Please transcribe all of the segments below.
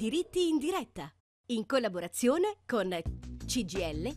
Diritti in diretta, in collaborazione con CGL,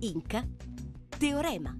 Inca, Teorema.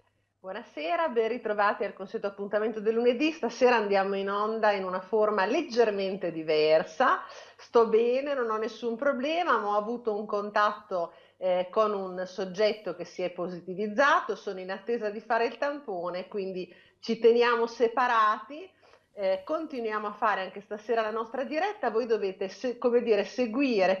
Buonasera, ben ritrovati al consueto appuntamento del lunedì. Stasera andiamo in onda in una forma leggermente diversa. Sto bene, non ho nessun problema, ma ho avuto un contatto eh, con un soggetto che si è positivizzato, sono in attesa di fare il tampone, quindi ci teniamo separati eh, continuiamo a fare anche stasera la nostra diretta, voi dovete se, come dire, seguire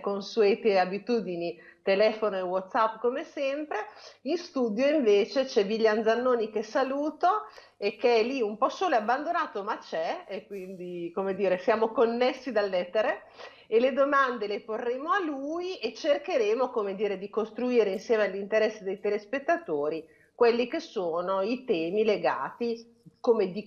consuete abitudini telefono e whatsapp come sempre, in studio invece c'è Viglian Zannoni che saluto e che è lì un po' solo e abbandonato ma c'è e quindi come dire siamo connessi dall'etere. E le domande le porremo a lui e cercheremo come dire di costruire insieme all'interesse dei telespettatori quelli che sono i temi legati come di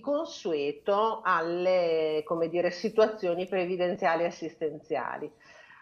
consueto alle come dire, situazioni previdenziali e assistenziali.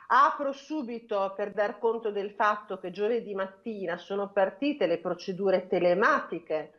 Apro subito per dar conto del fatto che giovedì mattina sono partite le procedure telematiche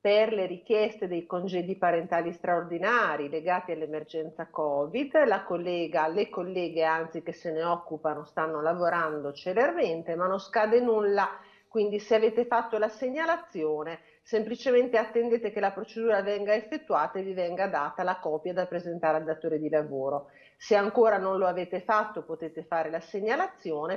per le richieste dei congedi parentali straordinari legati all'emergenza Covid. La collega, le colleghe anzi che se ne occupano stanno lavorando celermente, ma non scade nulla, quindi se avete fatto la segnalazione semplicemente attendete che la procedura venga effettuata e vi venga data la copia da presentare al datore di lavoro. Se ancora non lo avete fatto potete fare la segnalazione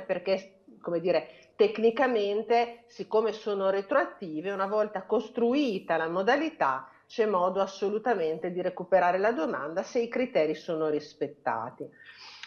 perché, come dire, tecnicamente, siccome sono retroattive, una volta costruita la modalità, c'è modo assolutamente di recuperare la domanda se i criteri sono rispettati.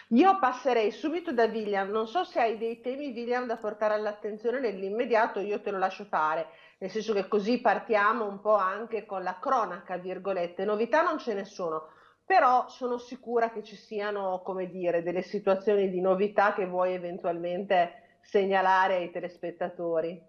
Io passerei subito da William, non so se hai dei temi William da portare all'attenzione nell'immediato, io te lo lascio fare nel senso che così partiamo un po' anche con la cronaca, virgolette. Novità non ce ne sono, però sono sicura che ci siano, come dire, delle situazioni di novità che vuoi eventualmente segnalare ai telespettatori.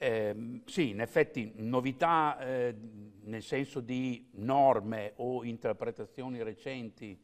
Eh, sì, in effetti novità eh, nel senso di norme o interpretazioni recenti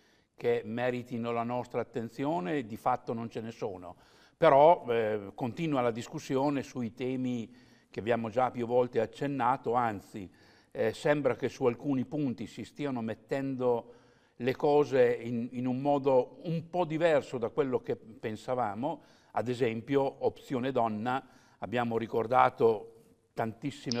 che meritino la nostra attenzione, di fatto non ce ne sono, però eh, continua la discussione sui temi che abbiamo già più volte accennato, anzi eh, sembra che su alcuni punti si stiano mettendo le cose in, in, un modo un po' diverso da quello che pensavamo, ad esempio opzione donna, abbiamo ricordato tantissime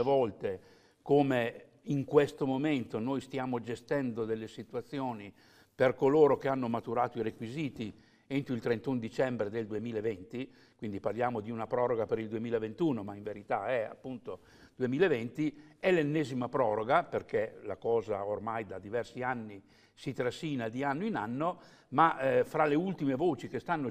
volte come in questo momento noi stiamo gestendo delle situazioni per coloro che hanno maturato i requisiti entro il 31 dicembre del 2020, quindi parliamo di una proroga per il 2021, ma in verità è appunto 2020, è l'ennesima proroga perché la cosa ormai da diversi anni si trascina di anno in anno, ma eh, fra le ultime voci che stanno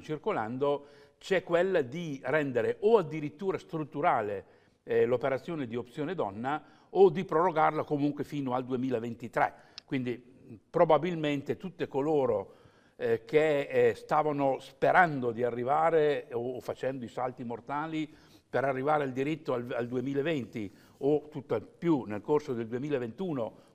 circolando c'è quella di rendere o addirittura strutturale eh, l'operazione di opzione donna o di prorogarla comunque fino al 2023. Quindi probabilmente tutte coloro eh, che eh, stavano sperando di arrivare o, o, facendo i salti mortali per arrivare al diritto al, al 2020 o tutt'al più nel corso del 2021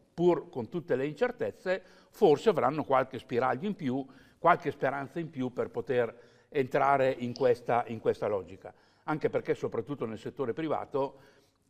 pur con tutte le incertezze, forse avranno qualche spiraglio in più, qualche speranza in più per poter entrare in questa, in questa logica. Anche perché soprattutto nel settore privato,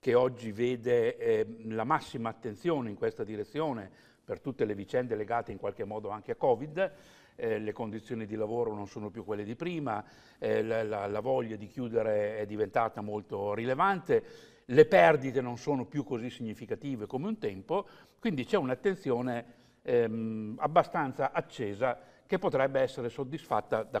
che oggi vede eh, la massima attenzione in questa direzione per tutte le vicende legate in qualche modo anche a Covid, eh, le condizioni di lavoro non sono più quelle di prima, eh, la, la, la voglia di chiudere è diventata molto rilevante, le perdite non sono più così significative come un tempo, quindi c'è un'attenzione ehm, abbastanza accesa che potrebbe essere soddisfatta da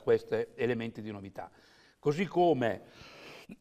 questi elementi di novità. Così come,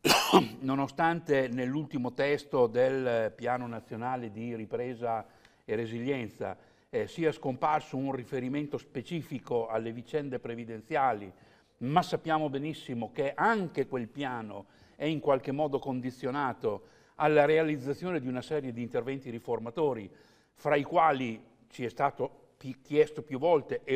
nonostante nell'ultimo testo del Piano Nazionale di Ripresa e Resilienza eh, sia scomparso un riferimento specifico alle vicende previdenziali, ma sappiamo benissimo che anche quel piano è in qualche modo condizionato alla realizzazione di una serie di interventi riformatori, fra i quali ci è stato chiesto più volte e,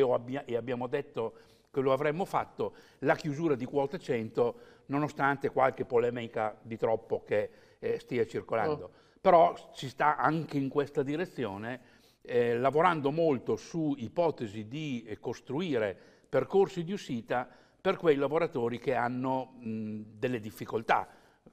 abbia, e abbiamo detto che lo avremmo fatto, la chiusura di quota 100, nonostante qualche polemica di troppo che eh, stia circolando. Oh. Però si sta anche in questa direzione eh, lavorando molto su ipotesi di eh, costruire percorsi di uscita per quei lavoratori che hanno mh, delle difficoltà,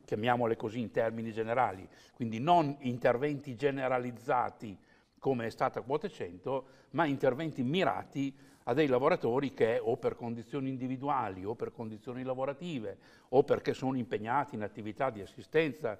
chiamiamole così in termini generali, quindi non interventi generalizzati come è stata quota 100, ma interventi mirati a dei lavoratori che o per condizioni individuali o per condizioni lavorative o perché sono impegnati in attività di assistenza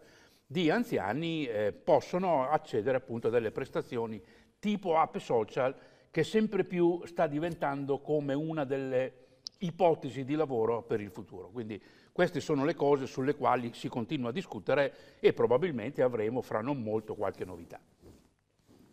di anziani eh, possono accedere appunto a delle prestazioni tipo app social che sempre più sta diventando come una delle ipotesi di lavoro per il futuro. Quindi queste sono le cose sulle quali si continua a discutere e probabilmente avremo fra non molto qualche novità.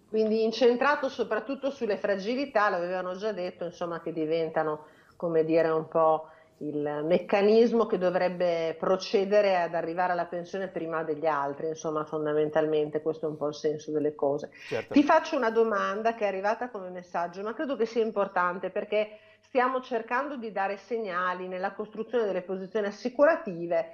Quindi incentrato soprattutto sulle fragilità, l'avevano già detto, insomma, che diventano, come dire, un po' il meccanismo che dovrebbe procedere ad arrivare alla pensione prima degli altri, insomma, fondamentalmente questo è un po' il senso delle cose. Certo. Ti faccio una domanda che è arrivata come messaggio, ma credo che sia importante perché stiamo cercando di dare segnali nella costruzione delle posizioni assicurative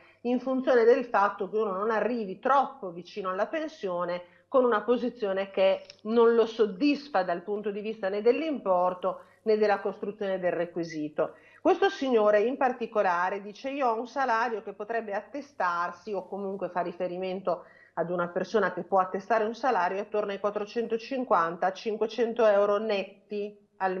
in funzione del fatto che uno non arrivi troppo vicino alla pensione con una posizione che non lo soddisfa dal punto di vista né dell'importo né della costruzione del requisito. Questo signore in particolare dice io ho un salario che potrebbe attestarsi o comunque fa riferimento ad una persona che può attestare un salario attorno ai 450-500 euro netti al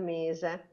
mese.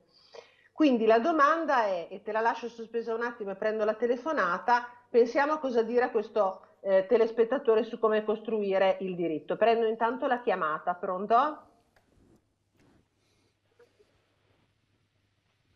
Quindi la domanda è, e te la lascio sospesa un attimo e prendo la telefonata, pensiamo a cosa dire a questo eh, telespettatore su come costruire il diritto. Prendo intanto la chiamata, pronto?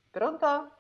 Pronto?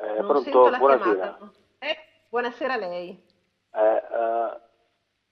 Eh, pronto, buonasera. Eh, buonasera a lei. Eh, eh,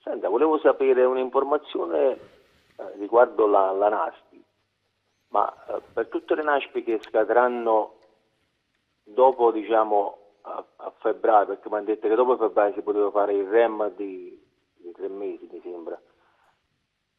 senta, volevo sapere un'informazione eh, riguardo la, la NASPI, ma eh, per tutte le NASPI che scadranno dopo diciamo a, a, febbraio, perché mi hanno detto che dopo febbraio si poteva fare il REM di, di tre mesi, mi sembra.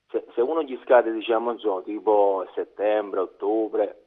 Se, se uno gli scade, diciamo, insomma, tipo settembre, ottobre,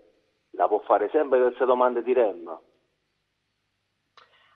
la può fare sempre questa domanda di REM?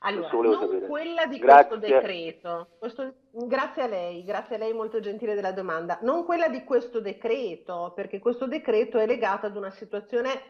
Allora, non sapere. quella di grazie. questo decreto, questo, grazie a lei, grazie a lei molto gentile della domanda, non quella di questo decreto, perché questo decreto è legato ad una situazione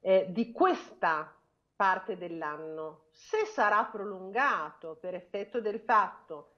eh, di questa parte dell'anno. Se sarà prolungato per effetto del fatto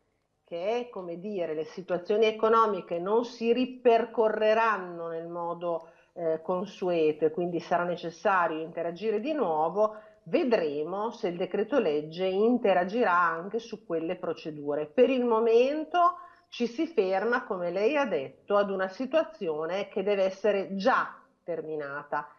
che, come dire, le situazioni economiche non si ripercorreranno nel modo eh, consueto e quindi sarà necessario interagire di nuovo, vedremo se il decreto legge interagirà anche su quelle procedure. Per il momento ci si ferma, come lei ha detto, ad una situazione che deve essere già terminata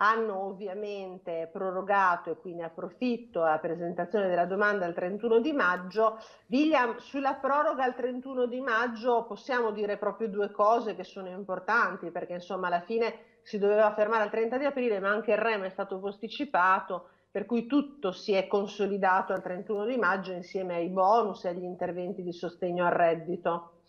hanno ovviamente prorogato e quindi approfitto alla presentazione della domanda al 31 di maggio. William, sulla proroga al 31 di maggio possiamo dire proprio due cose che sono importanti perché insomma alla fine si doveva fermare al 30 di aprile ma anche il REM è stato posticipato per cui tutto si è consolidato al 31 di maggio insieme ai bonus e agli interventi di sostegno al reddito.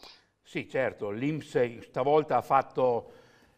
Sì, certo, l'Inps stavolta ha fatto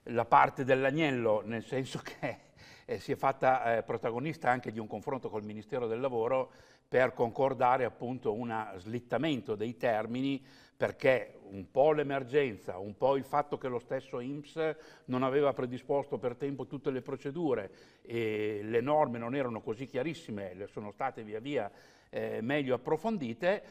la parte dell'agnello, nel senso che eh, si è fatta eh, protagonista anche di un confronto col Ministero del Lavoro per concordare appunto un slittamento dei termini perché un po' l'emergenza, un po' il fatto che lo stesso INPS non aveva predisposto per tempo tutte le procedure e le norme non erano così chiarissime, sono state via via eh, meglio approfondite,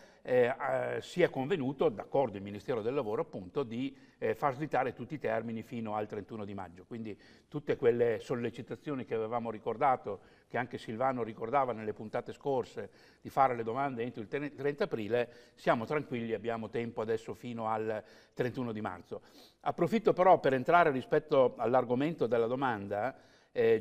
eh, eh, si è convenuto, d'accordo il Ministero del Lavoro appunto, di eh, far slittare tutti i termini fino al 31 di maggio. Quindi tutte quelle sollecitazioni che avevamo ricordato, che anche Silvano ricordava nelle puntate scorse, di fare le domande entro il 30 aprile, siamo tranquilli, abbiamo tempo adesso fino al 31 di marzo. Approfitto però per entrare rispetto all'argomento della domanda, eh,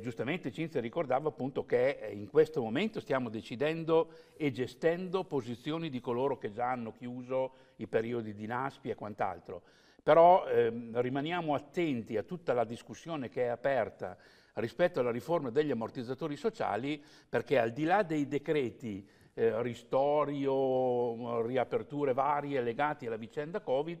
giustamente Cinzia ricordava appunto che eh, in questo momento stiamo decidendo e gestendo posizioni di coloro che già hanno chiuso i periodi di NASPI e quant'altro. Però ehm, rimaniamo attenti a tutta la discussione che è aperta rispetto alla riforma degli ammortizzatori sociali perché al di là dei decreti eh, ristori riaperture varie legate alla vicenda Covid,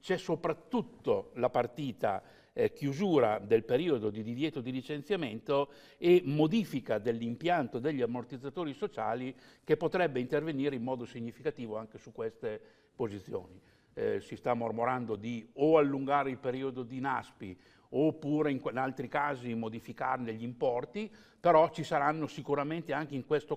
c'è soprattutto la partita eh, chiusura del periodo di divieto di licenziamento e modifica dell'impianto degli ammortizzatori sociali che potrebbe intervenire in modo significativo anche su queste posizioni. Eh, si sta mormorando di o allungare il periodo di NASPI oppure in, in altri casi modificarne gli importi, però ci saranno sicuramente anche in questo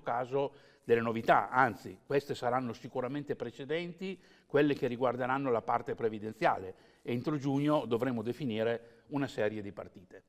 caso delle novità, anzi queste saranno sicuramente precedenti, quelle che riguarderanno la parte previdenziale. Entro giugno dovremo definire una serie di partite.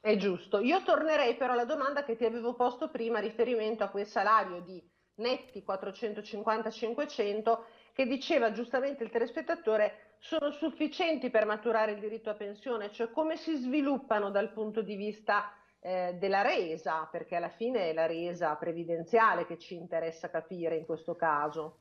È giusto. Io tornerei però alla domanda che ti avevo posto prima, riferimento a quel salario di netti 450-500 che diceva giustamente il telespettatore sono sufficienti per maturare il diritto a pensione, cioè come si sviluppano dal punto di vista eh, della resa, perché alla fine è la resa previdenziale che ci interessa capire in questo caso.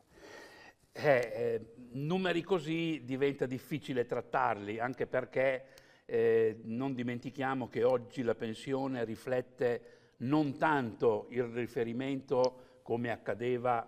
Eh, eh, numeri così diventa difficile trattarli, anche perché eh, non dimentichiamo che oggi la pensione riflette non tanto il riferimento, come accadeva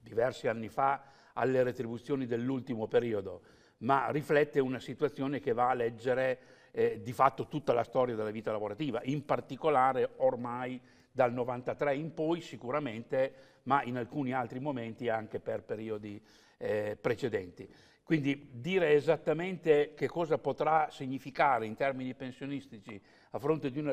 diversi anni fa, alle retribuzioni dell'ultimo periodo, ma riflette una situazione che va a leggere eh, di fatto tutta la storia della vita lavorativa, in particolare ormai dal 93 in poi sicuramente, ma in alcuni altri momenti anche per periodi eh, precedenti. Quindi dire esattamente che cosa potrà significare in termini pensionistici a fronte di una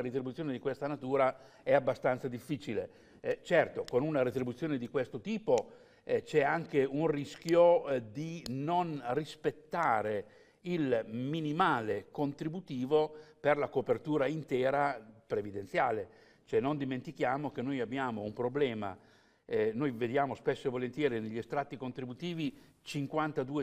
retribuzione di questa natura è abbastanza difficile. Eh, certo, con una retribuzione di questo tipo eh, c'è anche un rischio eh, di non rispettare il minimale contributivo per la copertura intera previdenziale. Cioè non dimentichiamo che noi abbiamo un problema eh, noi vediamo spesso e volentieri negli estratti contributivi 52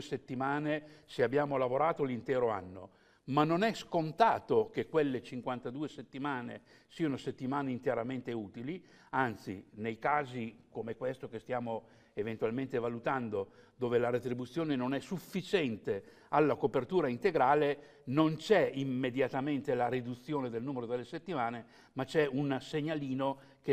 settimane se abbiamo lavorato l'intero anno, ma non è scontato che quelle 52 settimane siano settimane interamente utili, anzi nei casi come questo che stiamo eventualmente valutando, dove la retribuzione non è sufficiente alla copertura integrale, non c'è immediatamente la riduzione del numero delle settimane, ma c'è un segnalino che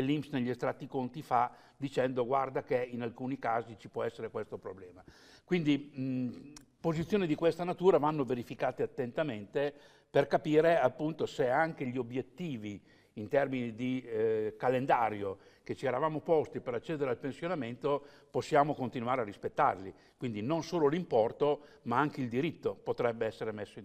l'Inps negli estratti conti fa dicendo guarda che in alcuni casi ci può essere questo problema. Quindi mh, posizioni di questa natura vanno verificate attentamente per capire appunto se anche gli obiettivi in termini di eh, calendario che ci eravamo posti per accedere al pensionamento possiamo continuare a rispettarli. Quindi non solo l'importo, ma anche il diritto potrebbe essere messo in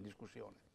discussione.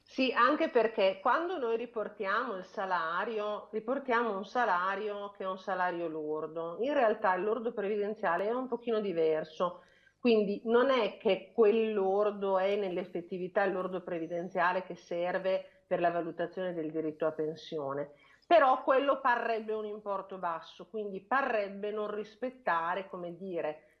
Sì, anche perché quando noi riportiamo il salario, riportiamo un salario che è un salario lordo. In realtà il lordo previdenziale è un pochino diverso. Quindi non è che quel lordo è nell'effettività il lordo previdenziale che serve per la valutazione del diritto a pensione, però quello parrebbe un importo basso, quindi parrebbe non rispettare, come dire,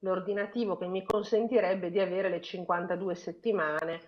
l'ordinativo che mi consentirebbe di avere le 52 settimane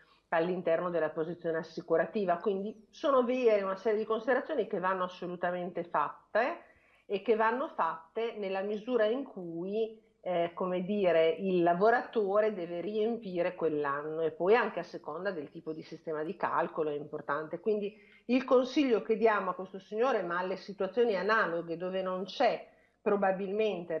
all'interno della posizione assicurativa. Quindi sono vere una serie di considerazioni che vanno assolutamente fatte e che vanno fatte nella misura in cui eh, come dire, il lavoratore deve riempire quell'anno e poi anche a seconda del tipo di sistema di calcolo è importante. Quindi il consiglio che diamo a questo signore, ma alle situazioni analoghe dove non c'è probabilmente il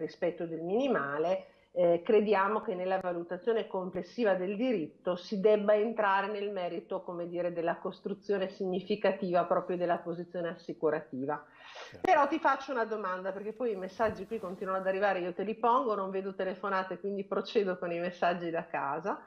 rispetto del minimale, eh, crediamo che nella valutazione complessiva del diritto si debba entrare nel merito, come dire, della costruzione significativa proprio della posizione assicurativa. Certo. Però ti faccio una domanda, perché poi i messaggi qui continuano ad arrivare, io te li pongo, non vedo telefonate, quindi procedo con i messaggi da casa.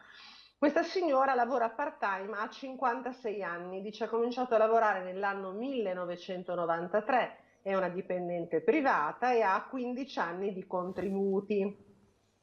Questa signora lavora part-time, ha 56 anni, dice ha cominciato a lavorare nell'anno 1993, è una dipendente privata e ha 15 anni di contributi.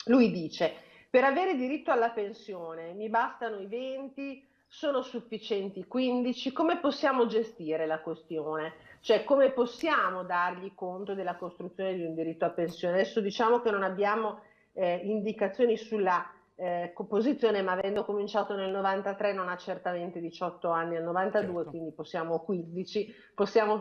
Lui dice, per avere diritto alla pensione mi bastano i 20, sono sufficienti 15, come possiamo gestire la questione? Cioè come possiamo dargli conto della costruzione di un diritto a pensione? Adesso diciamo che non abbiamo eh, indicazioni sulla eh, composizione, ma avendo cominciato nel 93 non ha certamente 18 anni al 92, certo. quindi possiamo 15, possiamo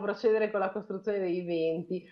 procedere con la costruzione dei 20.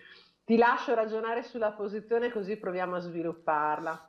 Ti lascio ragionare sulla posizione così proviamo a svilupparla.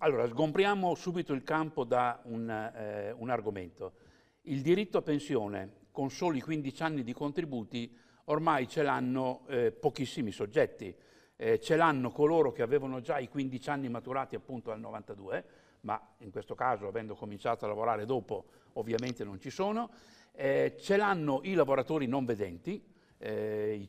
Allora, sgombriamo subito il campo da un, eh, un argomento. Il diritto a pensione con soli 15 anni di contributi ormai ce l'hanno eh, pochissimi soggetti. Eh, ce l'hanno coloro che avevano già i 15 anni maturati appunto al 92, ma in questo caso avendo cominciato a lavorare dopo ovviamente non ci sono. Eh, ce l'hanno i lavoratori non vedenti, eh, i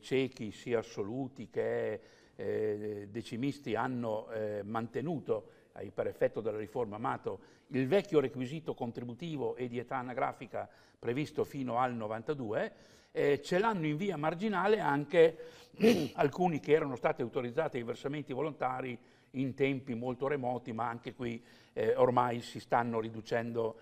ciechi sia assoluti che eh, decimisti hanno eh, mantenuto per effetto della riforma Amato, il vecchio requisito contributivo e di età anagrafica previsto fino al 92, eh, ce l'hanno in via marginale anche alcuni che erano stati autorizzati ai versamenti volontari in tempi molto remoti, ma anche qui eh, ormai si stanno riducendo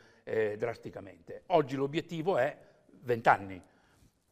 eh, drasticamente. Oggi l'obiettivo è 20 anni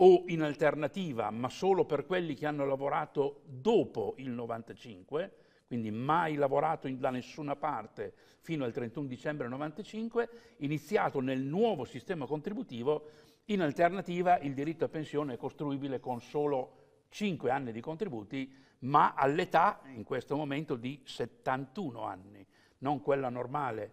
o in alternativa, ma solo per quelli che hanno lavorato dopo il 95, quindi mai lavorato in, da nessuna parte fino al 31 dicembre 95, iniziato nel nuovo sistema contributivo, in alternativa il diritto a pensione è costruibile con solo 5 anni di contributi, ma all'età in questo momento di 71 anni, non quella normale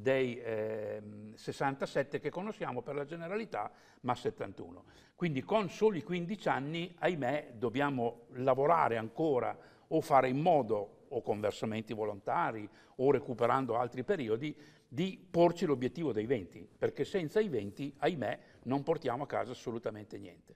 dei eh, 67 che conosciamo per la generalità, ma 71. Quindi con soli 15 anni, ahimè, dobbiamo lavorare ancora o fare in modo, o con versamenti volontari, o recuperando altri periodi, di porci l'obiettivo dei 20, perché senza i 20, ahimè, non portiamo a casa assolutamente niente.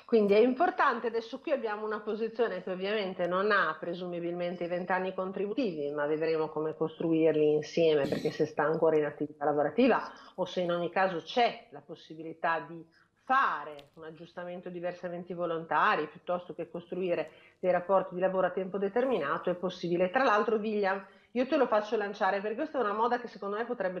Quindi è importante, adesso qui abbiamo una posizione che ovviamente non ha presumibilmente i vent'anni contributivi, ma vedremo come costruirli insieme perché se sta ancora in attività lavorativa o se in ogni caso c'è la possibilità di fare un aggiustamento di versamenti volontari piuttosto che costruire dei rapporti di lavoro a tempo determinato è possibile. Tra l'altro, William, io te lo faccio lanciare perché questa è una moda che secondo me potrebbe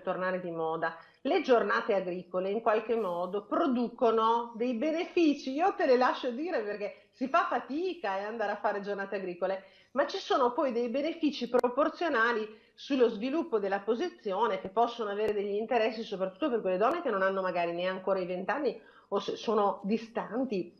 tornare di moda. Le giornate agricole in qualche modo producono dei benefici, io te le lascio dire perché si fa fatica a andare a fare giornate agricole, ma ci sono poi dei benefici proporzionali sullo sviluppo della posizione che possono avere degli interessi soprattutto per quelle donne che non hanno magari neanche i 20 anni o sono distanti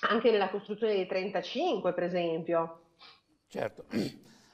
anche nella costruzione dei 35 per esempio. Certo.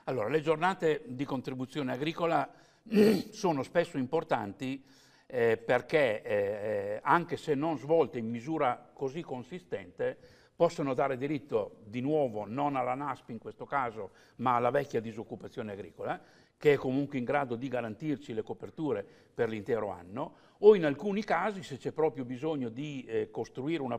Allora, le giornate di contribuzione agricola sono spesso importanti eh, perché, eh, eh, anche se non svolte in misura così consistente, possono dare diritto di nuovo non alla NASP in questo caso, ma alla vecchia disoccupazione agricola, che è comunque in grado di garantirci le coperture per l'intero anno, o in alcuni casi, se c'è proprio bisogno di eh, costruire una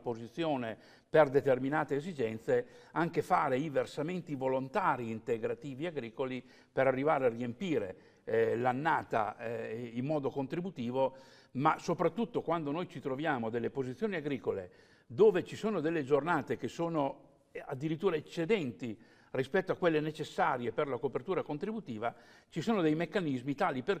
posizione per determinate esigenze, anche fare i versamenti volontari integrativi agricoli per arrivare a riempire eh, l'annata eh, in modo contributivo, ma soprattutto quando noi ci troviamo delle posizioni agricole dove ci sono delle giornate che sono addirittura eccedenti rispetto a quelle necessarie per la copertura contributiva, ci sono dei meccanismi tali per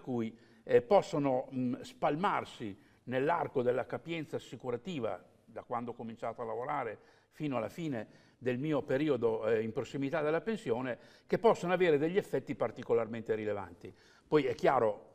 cui eh, possono mh, spalmarsi nell'arco della capienza assicurativa, da quando ho cominciato a lavorare fino alla fine del mio periodo eh, in prossimità della pensione, che possono avere degli effetti particolarmente rilevanti. Poi è chiaro,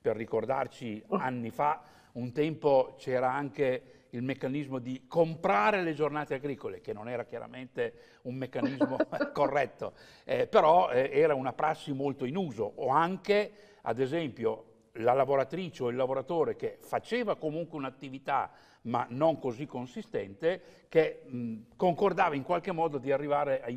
per ricordarci anni fa, un tempo c'era anche il meccanismo di comprare le giornate agricole, che non era chiaramente un meccanismo corretto, eh, però eh, era una prassi molto in uso, o anche, ad esempio, la lavoratrice o il lavoratore che faceva comunque un'attività ma non così consistente, che mh, concordava in qualche modo di arrivare ai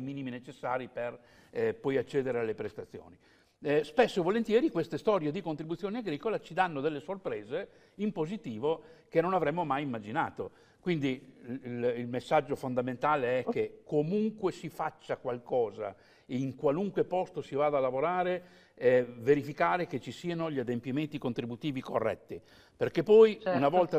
minimi necessari per eh, poi accedere alle prestazioni. Eh, spesso e volentieri queste storie di contribuzione agricola ci danno delle sorprese in positivo che non avremmo mai immaginato. Quindi il, il messaggio fondamentale è che comunque si faccia qualcosa, in qualunque posto si vada a lavorare, eh, verificare che ci siano gli adempimenti contributivi corretti, perché poi certo. una volta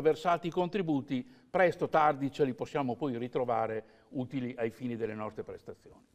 versati i contributi, presto o tardi ce li possiamo poi ritrovare utili ai fini delle nostre prestazioni.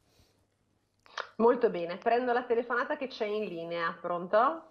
Molto bene, prendo la telefonata che c'è in linea. Pronto?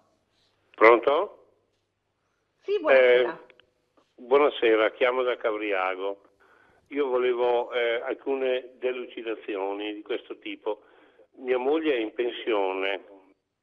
Pronto? Sì, buonasera. Eh, buonasera, chiamo da Cavriago. Io volevo eh, alcune delucidazioni di questo tipo. Mia moglie è in pensione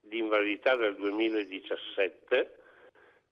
di invalidità del 2017,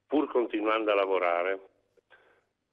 pur continuando a lavorare,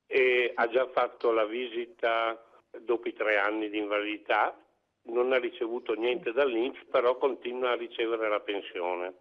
e ha già fatto la visita dopo i tre anni di invalidità non ha ricevuto niente dall'Inps, però continua a ricevere la pensione.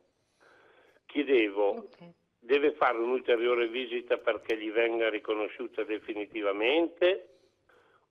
Chiedevo, okay. deve fare un'ulteriore visita perché gli venga riconosciuta definitivamente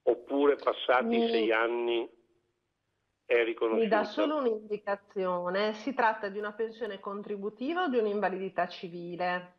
oppure passati Mi... sei anni è riconosciuta? Mi dà solo un'indicazione, si tratta di una pensione contributiva o di un'invalidità civile?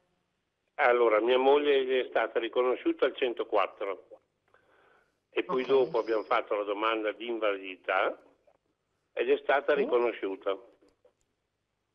Allora, mia moglie è stata riconosciuta al 104 e poi okay. dopo abbiamo fatto la domanda di invalidità ed è stata riconosciuta.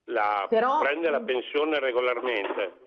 la, Però, prende la pensione regolarmente.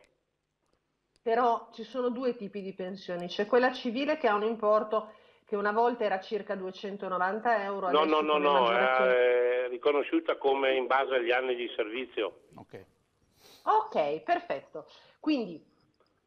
Però ci sono due tipi di pensioni, c'è quella civile che ha un importo che una volta era circa 290 euro. No, no, no, no, è riconosciuta come in base agli anni di servizio. Ok, okay perfetto. Quindi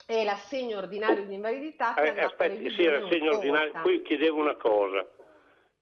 è l'assegno ordinario di invalidità che eh, aspetti, sì, l'assegno ordinario. Qui chiedevo una cosa.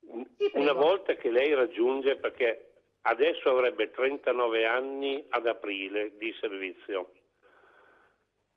Sì, una volta che lei raggiunge, perché adesso avrebbe 39 anni ad aprile di servizio,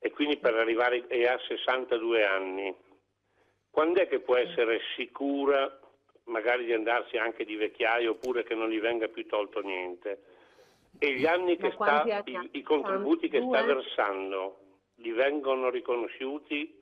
e quindi per arrivare è a 62 anni. Quando è che può essere sicura magari di andarsi anche di vecchiaia oppure che non gli venga più tolto niente? E gli anni che sta, i, i, contributi che sta versando gli vengono riconosciuti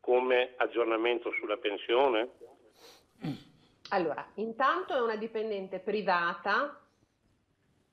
come aggiornamento sulla pensione? Allora, intanto è una dipendente privata.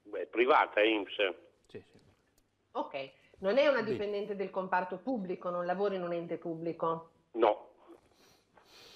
Beh, privata, IMSS. Sì, sì. Ok, non è una dipendente del comparto pubblico, non lavora in un ente pubblico? No.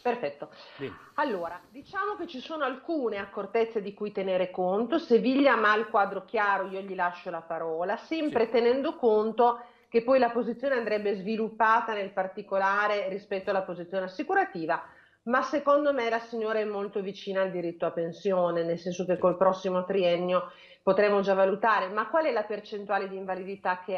Perfetto. Bene. Allora, diciamo che ci sono alcune accortezze di cui tenere conto. Se Viglia ha il quadro chiaro, io gli lascio la parola, sempre sì. tenendo conto che poi la posizione andrebbe sviluppata nel particolare rispetto alla posizione assicurativa, ma secondo me la signora è molto vicina al diritto a pensione, nel senso che col prossimo triennio potremo già valutare, ma qual è la percentuale di invalidità che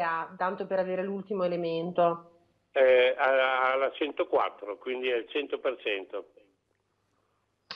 ha, tanto per avere l'ultimo elemento? Eh, alla 104, quindi è il 100%.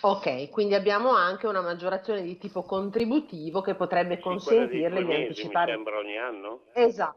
Ok, quindi abbiamo anche una maggiorazione di tipo contributivo che potrebbe sì, consentirle di, anticipare. Mi sembra ogni anno? Esatto,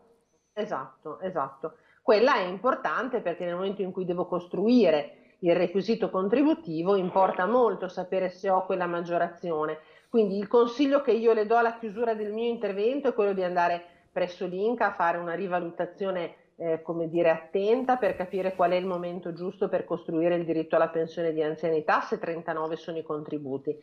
esatto, esatto. Quella è importante perché nel momento in cui devo costruire il requisito contributivo importa molto sapere se ho quella maggiorazione quindi il consiglio che io le do alla chiusura del mio intervento è quello di andare presso l'Inca a fare una rivalutazione eh, come dire, attenta per capire qual è il momento giusto per costruire il diritto alla pensione di anzianità, se 39 sono i contributi.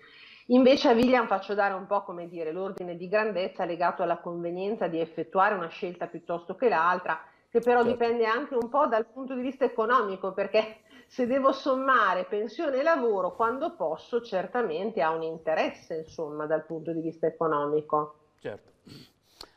Invece a William faccio dare un po' come dire l'ordine di grandezza legato alla convenienza di effettuare una scelta piuttosto che l'altra, che però certo. dipende anche un po' dal punto di vista economico, perché se devo sommare pensione e lavoro quando posso, certamente ha un interesse, insomma, dal punto di vista economico. Certo.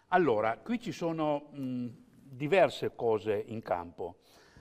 Allora, qui ci sono mh, diverse cose in campo.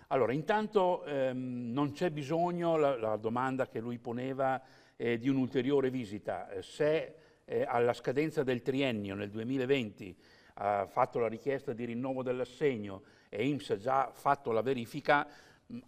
Allora, intanto ehm, non c'è bisogno, la, la, domanda che lui poneva, eh, di un'ulteriore visita. Se eh, alla scadenza del triennio nel 2020 ha fatto la richiesta di rinnovo dell'assegno e IMSS ha già fatto la verifica,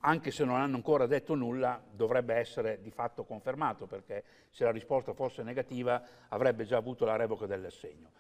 anche se non hanno ancora detto nulla, dovrebbe essere di fatto confermato, perché se la risposta fosse negativa avrebbe già avuto la revoca dell'assegno.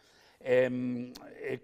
Ehm,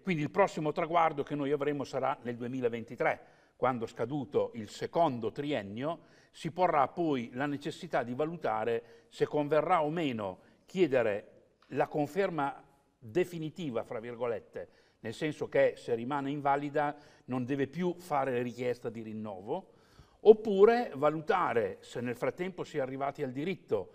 quindi il prossimo traguardo che noi avremo sarà nel 2023, quando scaduto il secondo triennio, si porrà poi la necessità di valutare se converrà o meno chiedere la conferma definitiva, fra virgolette, nel senso che se rimane invalida non deve più fare richiesta di rinnovo, oppure valutare se nel frattempo si è arrivati al diritto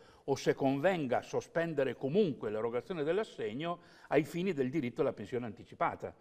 o se convenga sospendere comunque l'erogazione dell'assegno ai fini del diritto alla pensione anticipata,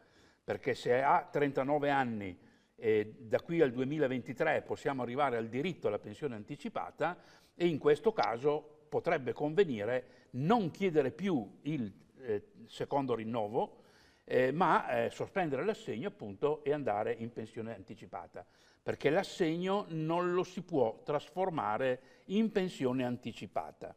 perché se ha 39 anni e da qui al 2023 possiamo arrivare al diritto alla pensione anticipata e in questo caso potrebbe convenire non chiedere più il eh, secondo rinnovo, eh, ma eh, sospendere l'assegno appunto e andare in pensione anticipata perché l'assegno non lo si può trasformare in pensione anticipata.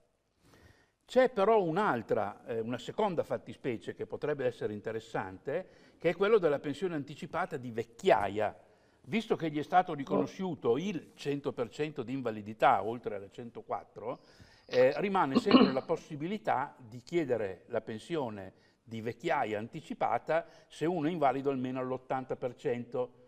C'è però un'altra, eh, una seconda fattispecie che potrebbe essere interessante, che è quello della pensione anticipata di vecchiaia. Visto che gli è stato riconosciuto il 100% di invalidità, oltre alle 104, eh, rimane sempre la possibilità di chiedere la pensione di vecchiaia anticipata se uno è invalido almeno all'80%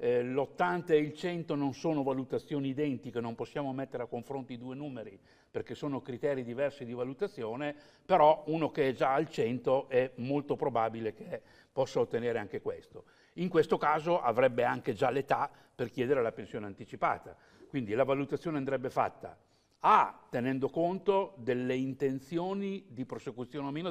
eh, l'80 e il 100 non sono valutazioni identiche, non possiamo mettere a confronto i due numeri perché sono criteri diversi di valutazione, però uno che è già al 100 è molto probabile che possa ottenere anche questo. In questo caso avrebbe anche già l'età per chiedere la pensione anticipata, quindi la valutazione andrebbe fatta A, tenendo conto delle intenzioni di prosecuzione o meno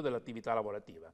dell'attività lavorativa.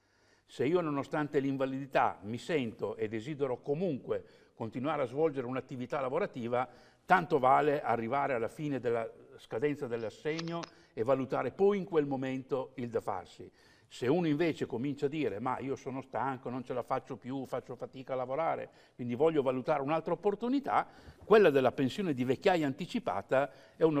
Se io nonostante l'invalidità mi sento e desidero comunque continuare a svolgere un'attività lavorativa, tanto vale arrivare alla fine della scadenza dell'assegno e valutare poi in quel momento il da farsi. Se uno invece comincia a dire ma io sono stanco, non ce la faccio più, faccio fatica a lavorare, quindi voglio valutare un'altra opportunità, quella della pensione di vecchiaia anticipata è uno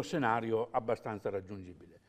scenario abbastanza raggiungibile.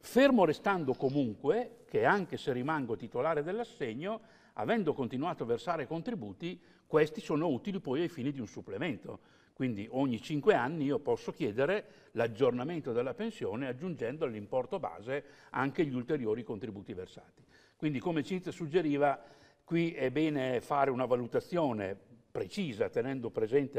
Fermo restando comunque che anche se rimango titolare dell'assegno, avendo continuato a versare contributi, questi sono utili poi ai fini di un supplemento. Quindi ogni cinque anni io posso chiedere l'aggiornamento della pensione aggiungendo all'importo base anche gli ulteriori contributi versati. Quindi come Cinzia suggeriva, qui è bene fare una valutazione precisa, tenendo presente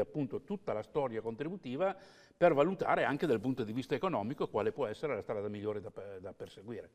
appunto tutta la storia contributiva, per valutare anche dal punto di vista economico quale può essere la strada migliore da, da perseguire.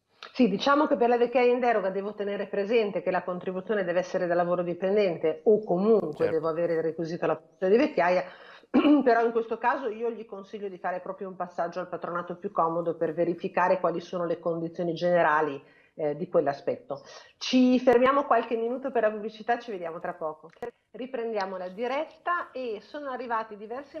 Sì, diciamo che per la vecchiaia in deroga devo tenere presente che la contribuzione deve essere da lavoro dipendente o comunque certo. devo avere il requisito alla pensione di vecchiaia, però in questo caso io gli consiglio di fare proprio un passaggio al patronato più comodo per verificare quali sono le condizioni generali eh, di quell'aspetto. Ci fermiamo qualche minuto per la pubblicità, ci vediamo tra poco. Riprendiamo la diretta e sono arrivati diversi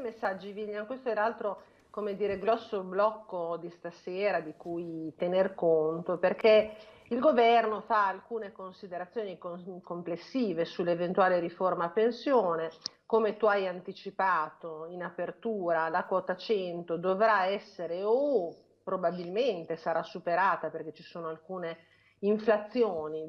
messaggi, William, questo era altro come dire, grosso blocco di stasera di cui tener conto, perché il governo fa alcune considerazioni complessive sull'eventuale riforma pensione, come tu hai anticipato in apertura, la quota 100 dovrà essere o probabilmente sarà superata perché ci sono alcune inflazioni,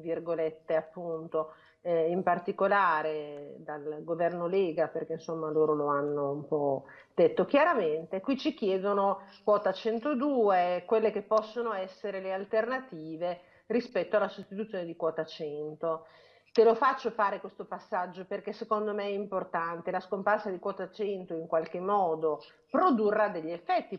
virgolette appunto, eh, in particolare dal governo Lega, perché insomma loro lo hanno un po' detto chiaramente. Qui ci chiedono quota 102, quelle che possono essere le alternative rispetto alla sostituzione di quota 100. Te lo faccio fare questo passaggio perché secondo me è importante, la scomparsa di quota 100 in qualche modo produrrà degli effetti,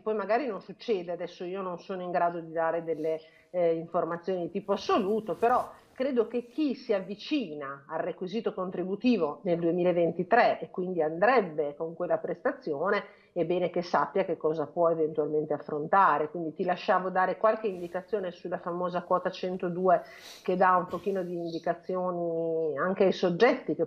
poi magari non succede, adesso io non sono in grado di dare delle eh, informazioni di tipo assoluto, però credo che chi si avvicina al requisito contributivo nel 2023 e quindi andrebbe con quella prestazione, è bene che sappia che cosa può eventualmente affrontare. Quindi ti lasciavo dare qualche indicazione sulla famosa quota 102 che dà un pochino di indicazioni anche ai soggetti che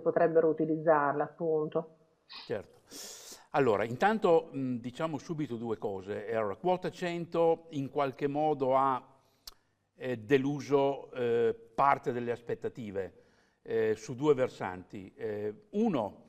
potrebbero utilizzarla, appunto. Certo. Allora, intanto diciamo subito due cose. Allora, quota 100 in qualche modo ha eh, deluso eh, parte delle aspettative eh, su due versanti. Eh, uno,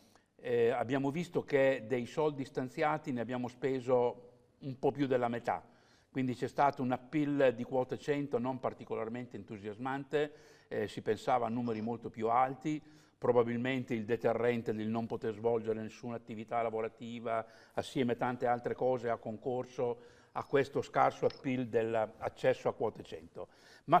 eh, abbiamo visto che dei soldi stanziati ne abbiamo speso un po' più della metà, quindi c'è stato un appeal di quota 100 non particolarmente entusiasmante, eh, si pensava a numeri molto più alti, probabilmente il deterrente del non poter svolgere nessuna attività lavorativa, assieme a tante altre cose, ha concorso a questo scarso appeal dell'accesso a quota 100, ma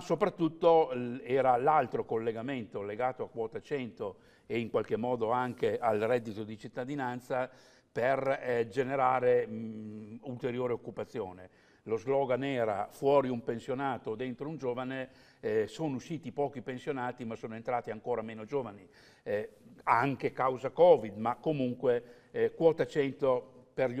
soprattutto era l'altro collegamento legato a quota 100 e in qualche modo anche al reddito di cittadinanza per eh, generare mh, ulteriore occupazione. Lo slogan era fuori un pensionato, dentro un giovane, eh, sono usciti pochi pensionati ma sono entrati ancora meno giovani, eh, anche causa Covid, ma comunque eh, quota 100 per gli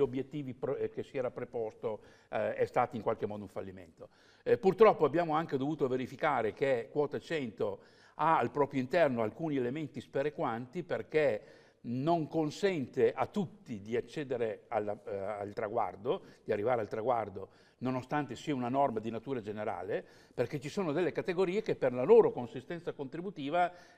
obiettivi eh, che si era preposto eh, è stato in qualche modo un fallimento. Eh, purtroppo abbiamo anche dovuto verificare che quota 100 ha al proprio interno alcuni elementi sperequanti perché non consente a tutti di accedere alla, eh, al traguardo, di arrivare al traguardo, nonostante sia una norma di natura generale, perché ci sono delle categorie che per la loro consistenza contributiva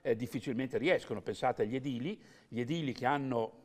eh, difficilmente riescono. Pensate agli edili, gli edili che hanno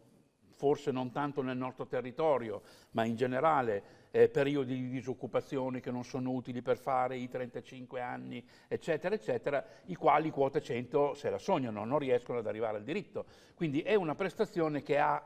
forse non tanto nel nostro territorio, ma in generale eh, periodi di disoccupazione che non sono utili per fare i 35 anni, eccetera, eccetera, i quali quota 100 se la sognano, non riescono ad arrivare al diritto. Quindi è una prestazione che ha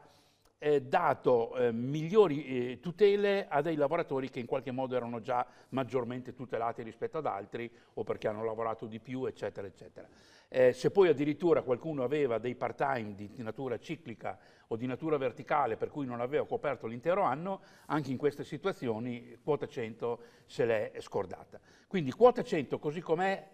eh, dato eh, migliori eh, tutele a dei lavoratori che in qualche modo erano già maggiormente tutelati rispetto ad altri o perché hanno lavorato di più, eccetera, eccetera. Eh, se poi addirittura qualcuno aveva dei part-time di, di, natura ciclica o di natura verticale per cui non aveva coperto l'intero anno, anche in queste situazioni quota 100 se l'è scordata. Quindi quota 100 così com'è,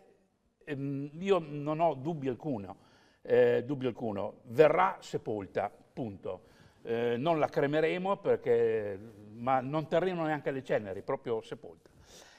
ehm, io non ho dubbio alcuno, eh, dubbio alcuno, verrà sepolta, punto. Eh, non la cremeremo perché, ma non terremo neanche le ceneri, proprio sepolta.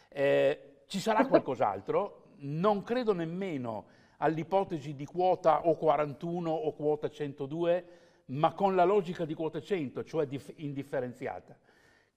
Eh, ci sarà qualcos'altro? Non credo nemmeno all'ipotesi di quota o 41 o quota 102, ma con la logica di quota 100, cioè indifferenziata.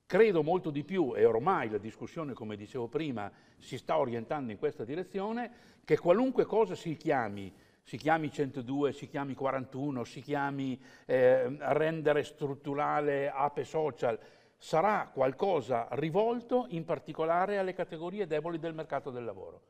credo molto di più, e ormai la discussione, come dicevo prima, si sta orientando in questa direzione, che qualunque cosa si chiami, si chiami 102, si chiami 41, si chiami eh, rendere strutturale ape social, sarà qualcosa rivolto in particolare alle categorie deboli del mercato del lavoro.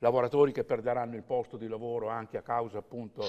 Lavoratori che perderanno il posto di lavoro anche a causa appunto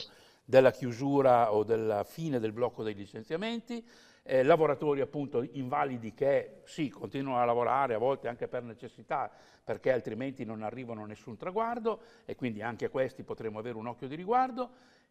della chiusura o della fine del blocco dei licenziamenti, eh, lavoratori appunto invalidi che sì, continuano a lavorare a volte anche per necessità perché altrimenti non arrivano a nessun traguardo e quindi anche a questi potremo avere un occhio di riguardo.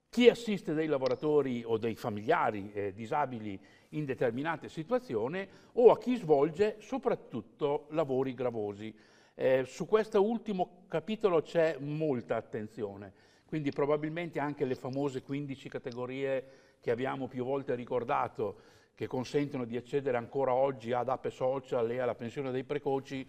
Chi assiste dei lavoratori o dei familiari eh, disabili in determinate situazioni o a chi svolge soprattutto lavori gravosi. Eh, su questo ultimo capitolo c'è molta attenzione quindi probabilmente anche le famose 15 categorie che abbiamo più volte ricordato, che consentono di accedere ancora oggi ad ape social e alla pensione dei precoci,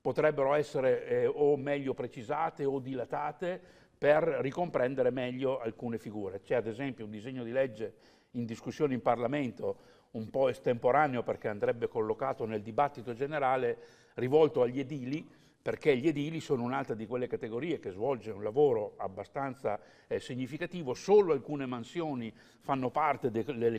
potrebbero essere eh, o meglio precisate o dilatate per ricomprendere meglio alcune figure. C'è ad esempio un disegno di legge in discussione in Parlamento, un po' estemporaneo perché andrebbe collocato nel dibattito generale, rivolto agli edili, perché gli edili sono un'altra di quelle categorie che svolge un lavoro abbastanza eh, significativo, solo alcune mansioni fanno parte de delle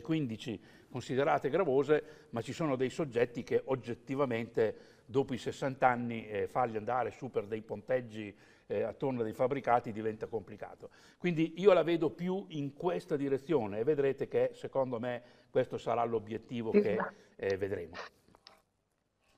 15 considerate gravose, ma ci sono dei soggetti che oggettivamente dopo i 60 anni eh, farli andare su per dei ponteggi eh, attorno a dei fabbricati diventa complicato. Quindi io la vedo più in questa direzione e vedrete che secondo me questo sarà l'obiettivo che eh, vedremo.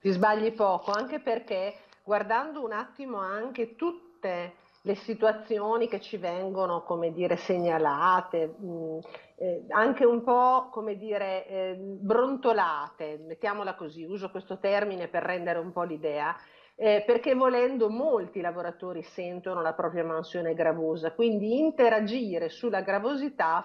Ti sbagli poco, anche perché guardando un attimo anche tutte le situazioni che ci vengono, come dire, segnalate, mh, eh, anche un po', come dire, eh, brontolate, mettiamola così, uso questo termine per rendere un po' l'idea, eh, perché volendo molti lavoratori sentono la propria mansione gravosa, quindi interagire sulla gravosità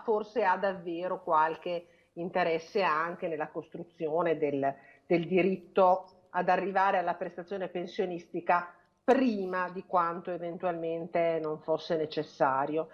forse ha davvero qualche interesse anche nella costruzione del, del diritto ad arrivare alla prestazione pensionistica prima di quanto eventualmente non fosse necessario.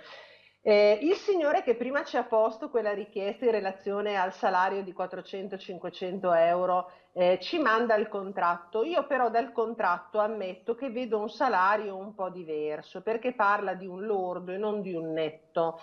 Eh, il signore che prima ci ha posto quella richiesta in relazione al salario di 400-500 euro eh, ci manda il contratto. Io però dal contratto ammetto che vedo un salario un po' diverso perché parla di un lordo e non di un netto.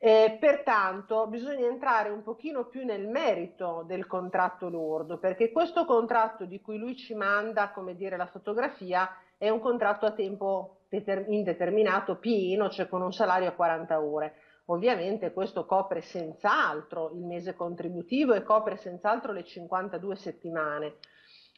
Eh, pertanto bisogna entrare un pochino più nel merito del contratto lordo, perché questo contratto di cui lui ci manda, come dire, la fotografia, è un contratto a tempo indeterminato, pieno, cioè con un salario a 40 ore. Ovviamente questo copre senz'altro il mese contributivo e copre senz'altro le 52 settimane,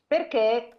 perché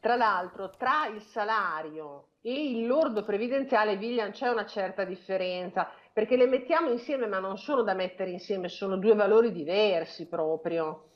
tra l'altro tra il salario e il lordo previdenziale, William, c'è una certa differenza perché le mettiamo insieme ma non sono da mettere insieme, sono due valori diversi proprio.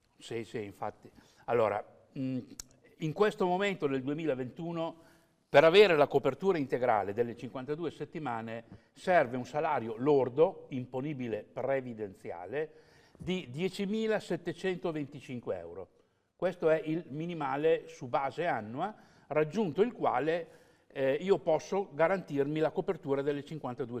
Sì, sì, infatti. Allora, in questo momento nel 2021 per avere la copertura integrale delle 52 settimane serve un salario lordo, imponibile previdenziale, di 10.725 euro. Questo è il minimale su base annua, raggiunto il quale eh, io posso garantirmi la copertura delle 52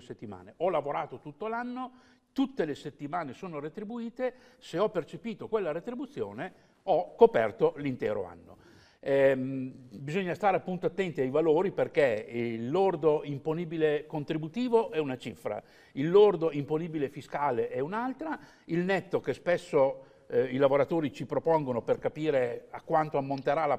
settimane. Ho lavorato tutto l'anno, tutte le settimane sono retribuite, se ho percepito quella retribuzione ho coperto l'intero anno. Eh, bisogna stare appunto attenti ai valori perché il lordo imponibile contributivo è una cifra, il lordo imponibile fiscale è un'altra, il netto che spesso eh, i lavoratori ci propongono per capire a quanto ammonterà la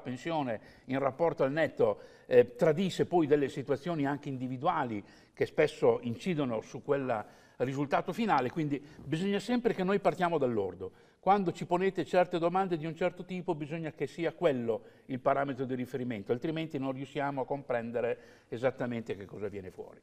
pensione in rapporto al netto, eh, tradisce poi delle situazioni anche individuali che spesso incidono su quel risultato finale, quindi bisogna sempre che noi partiamo dall'ordo. Quando ci ponete certe domande di un certo tipo bisogna che sia quello il parametro di riferimento, altrimenti non riusciamo a comprendere esattamente che cosa viene fuori.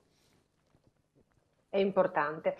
È importante.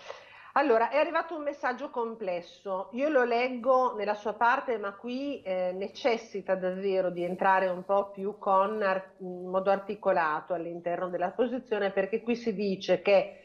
Allora, è arrivato un messaggio complesso, io lo leggo nella sua parte, ma qui eh, necessita davvero di entrare un po' più con in modo articolato all'interno della posizione, perché qui si dice che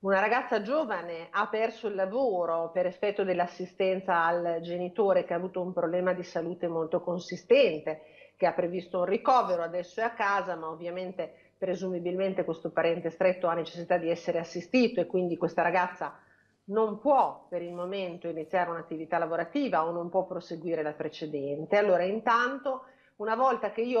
una ragazza giovane ha perso il lavoro per effetto dell'assistenza al genitore che ha avuto un problema di salute molto consistente, che ha previsto un ricovero, adesso è a casa, ma ovviamente presumibilmente questo parente stretto ha necessità di essere assistito e quindi questa ragazza non può per il momento iniziare un'attività lavorativa o non può proseguire la precedente. Allora intanto una volta che io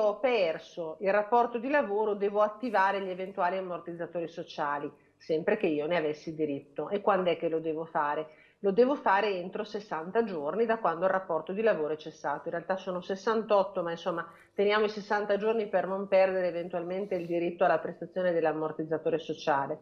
ho perso il rapporto di lavoro devo attivare gli eventuali ammortizzatori sociali, sempre che io ne avessi diritto. E quando è che lo devo fare? Lo devo fare entro 60 giorni da quando il rapporto di lavoro è cessato. In realtà sono 68, ma insomma teniamo i 60 giorni per non perdere eventualmente il diritto alla prestazione dell'ammortizzatore sociale.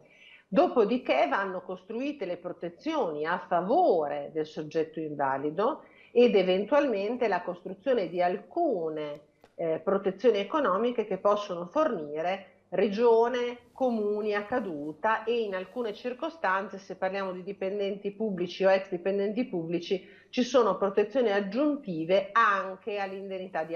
Dopodiché vanno costruite le protezioni a favore del soggetto invalido ed eventualmente la costruzione di alcune eh, protezioni economiche che possono fornire regione, comuni a caduta e in alcune circostanze, se parliamo di dipendenti pubblici o ex dipendenti pubblici, ci sono protezioni aggiuntive anche all'indennità di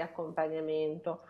accompagnamento.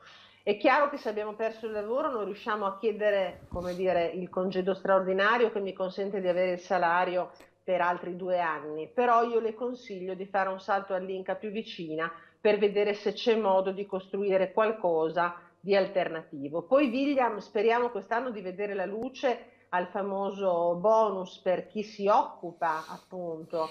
È chiaro che se abbiamo perso il lavoro non riusciamo a chiedere, dire, il congedo straordinario che mi consente di avere il salario per altri due anni, però io le consiglio di fare un salto all'Inca più vicina per vedere se c'è modo di costruire qualcosa di alternativo. Poi William, speriamo quest'anno di vedere la luce al famoso bonus per chi si occupa appunto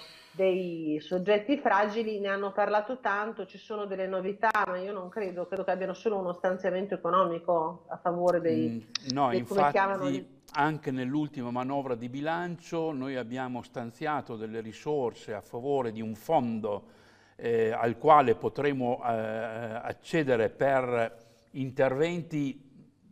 dei soggetti fragili, ne hanno parlato tanto, ci sono delle novità, ma io non credo, credo che abbiano solo uno stanziamento economico a favore dei... Mm, no, dei, infatti anche nell'ultima manovra di bilancio noi abbiamo stanziato delle risorse a favore di un fondo eh, al quale potremo eh, accedere per interventi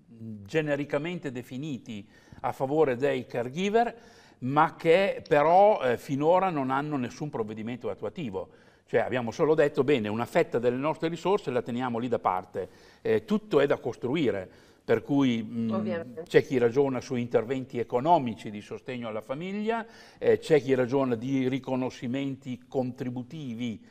genericamente definiti a favore dei caregiver, ma che però eh, finora non hanno nessun provvedimento attuativo. Cioè abbiamo solo detto, bene, una fetta delle nostre risorse la teniamo lì da parte, eh, tutto è da costruire, per cui mh, c'è chi ragiona su interventi economici di sostegno alla famiglia, eh, c'è chi ragiona di riconoscimenti contributivi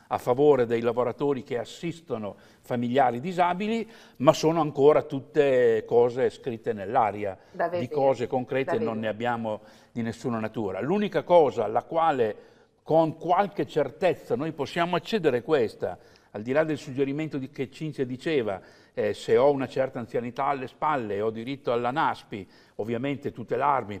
a favore dei lavoratori che assistono familiari disabili, ma sono ancora tutte cose scritte nell'aria, di cose concrete non ne abbiamo di nessuna natura. L'unica cosa alla quale con qualche certezza noi possiamo accedere è questa, al di là del suggerimento di che Cinzia diceva, eh, se ho una certa anzianità alle spalle e ho diritto alla NASPI, ovviamente tutelarmi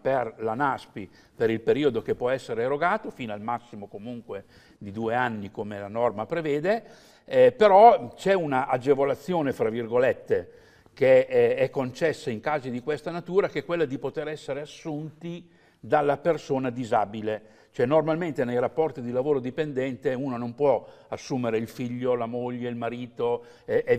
per la NASPI per il periodo che può essere erogato, fino al massimo comunque di due anni come la norma prevede, eh, però c'è una agevolazione, fra virgolette, che è, è concessa in casi di questa natura, che è quella di poter essere assunti dalla persona disabile. Cioè normalmente nei rapporti di lavoro dipendente uno non può assumere il figlio, la moglie, il marito, eh, è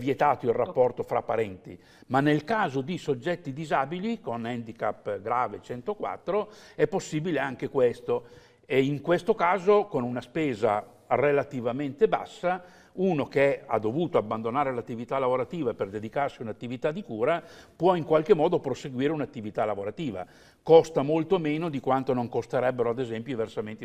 vietato il rapporto fra parenti, ma nel caso di soggetti disabili con handicap grave 104 è possibile anche questo. E in questo caso con una spesa relativamente bassa uno che ha dovuto abbandonare l'attività lavorativa per dedicarsi a un'attività di cura può in qualche modo proseguire un'attività lavorativa. Costa molto meno di quanto non costerebbero ad esempio i versamenti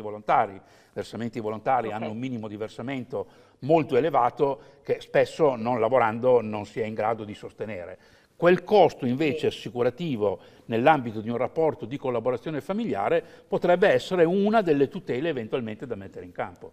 volontari. I versamenti volontari okay. hanno un minimo di versamento molto elevato che spesso non lavorando non si è in grado di sostenere. Quel costo invece assicurativo nell'ambito di un rapporto di collaborazione familiare potrebbe essere una delle tutele eventualmente da mettere in campo.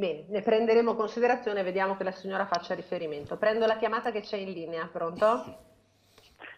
Bene, ne prenderemo considerazione e vediamo che la signora faccia riferimento. Prendo la chiamata che c'è in linea, pronto?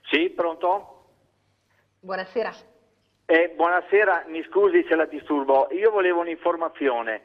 Sì, pronto? Buonasera. Eh, buonasera, mi scusi se la disturbo, io volevo un'informazione.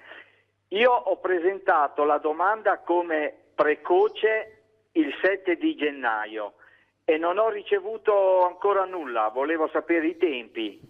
Io ho presentato la domanda come precoce il 7 di gennaio e non ho ricevuto ancora nulla, volevo sapere i tempi.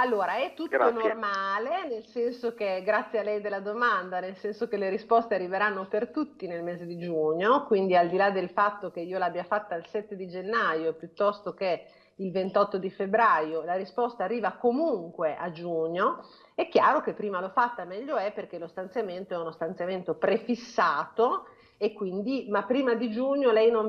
Allora, è tutto grazie. normale, nel senso che, grazie a lei della domanda, nel senso che le risposte arriveranno per tutti nel mese di giugno, quindi al di là del fatto che io l'abbia fatta il 7 di gennaio piuttosto che il 28 di febbraio, la risposta arriva comunque a giugno. È chiaro che prima l'ho fatta meglio è perché lo stanziamento è uno stanziamento prefissato e quindi, ma prima di giugno lei non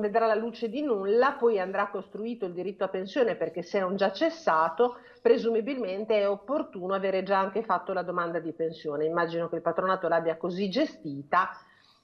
vedrà la luce di nulla, poi andrà costruito il diritto a pensione perché se non già cessato, presumibilmente è opportuno avere già anche fatto la domanda di pensione. Immagino che il patronato l'abbia così gestita,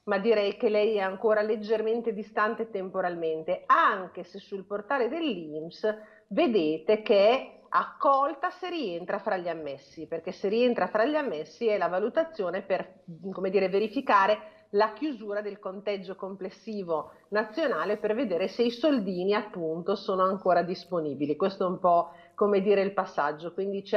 ma direi che lei è ancora leggermente distante temporalmente, anche se sul portale dell'INPS vedete che è accolta se rientra fra gli ammessi, perché se rientra fra gli ammessi è la valutazione per come dire, verificare la chiusura del conteggio complessivo nazionale per vedere se i soldini appunto sono ancora disponibili. Questo è un po' come dire il passaggio, quindi ci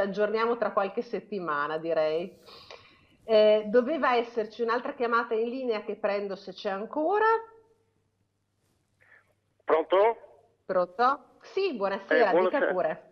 aggiorniamo tra qualche settimana direi. Eh, doveva esserci un'altra chiamata in linea che prendo se c'è ancora. Pronto? Pronto? Sì, buonasera, eh, buonasera. dica pure.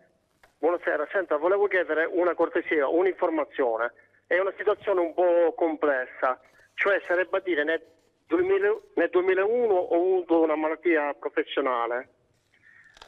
Buonasera, senta, volevo chiedere una cortesia, un'informazione. È una situazione un po' complessa, cioè sarebbe a dire nel, 2000, nel 2001 ho avuto una malattia professionale,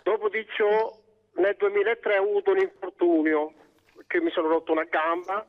dopo di ciò nel 2003 ho avuto un infortunio che mi sono rotto una gamba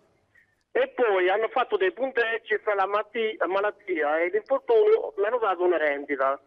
e poi hanno fatto dei punteggi fra la malattia e l'infortunio mi hanno dato una rendita,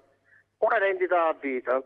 una rendita a vita.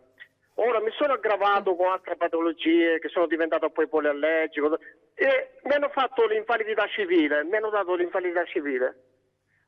Ora mi sono aggravato con altre patologie che sono diventato poi poliallergico e mi hanno fatto l'invalidità civile, mi hanno dato l'invalidità civile.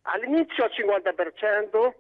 All'inizio al 50%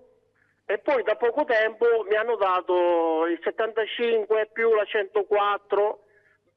e poi da poco tempo mi hanno dato il 75 più la 104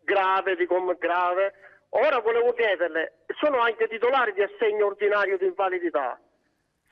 grave, di come grave. Ora volevo chiederle, sono anche titolari di assegno ordinario di invalidità?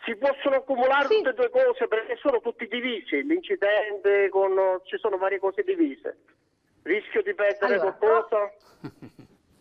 si possono accumulare sì. tutte e due cose perché sono tutti divisi, l'incidente, con, ci sono varie cose divise. Rischio di perdere allora, qualcosa?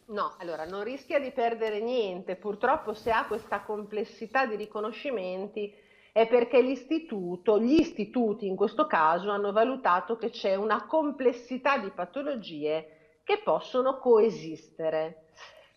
No, allora non rischia di perdere niente, purtroppo se ha questa complessità di riconoscimenti è perché l'istituto, gli istituti in questo caso hanno valutato che c'è una complessità di patologie che possono coesistere.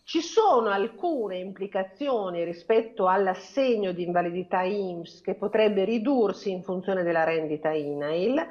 Ci sono alcune implicazioni rispetto all'assegno di invalidità IMSS che potrebbe ridursi in funzione della rendita INAIL,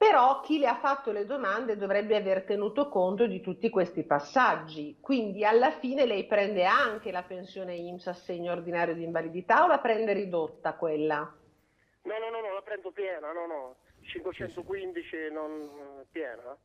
però chi le ha fatto le domande dovrebbe aver tenuto conto di tutti questi passaggi. Quindi alla fine lei prende anche la pensione IMSS assegno ordinario di invalidità o la prende ridotta quella? No, no, no, no la prendo piena, no, no, 515 non piena.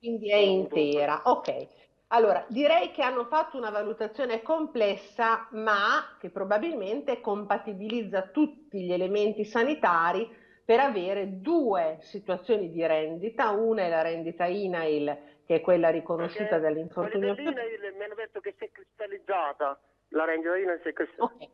Quindi è intera, ok. Allora, direi che hanno fatto una valutazione complessa, ma che probabilmente compatibilizza tutti gli elementi sanitari per avere due situazioni di rendita. Una è la rendita INAIL, che è quella riconosciuta dall'infortunio. Mi hanno detto che si è cristallizzata, la rendita INAIL si è cristallizzata. Okay.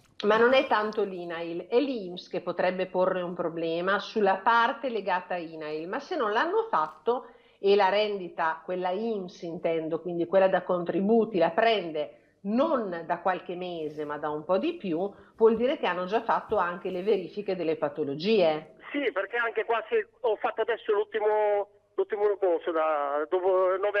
Ma non è tanto l'INAIL, è l'IMS che potrebbe porre un problema sulla parte legata a INAIL, ma se non l'hanno fatto e la rendita, quella IMSS intendo, quindi quella da contributi, la prende non da qualche mese ma da un po' di più, vuol dire che hanno già fatto anche le verifiche delle patologie. Sì, perché anche quasi ho fatto adesso l'ultimo, l'ultimo corso da, dopo nove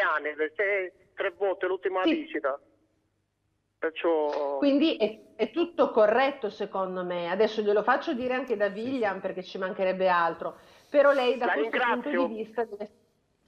anni, sei, tre volte l'ultima sì. visita. Perciò... Quindi è, è, tutto corretto secondo me. Adesso glielo faccio dire anche da William perché ci mancherebbe altro. Però lei da La questo ringrazio. punto di vista deve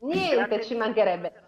Niente, ci mancherebbe.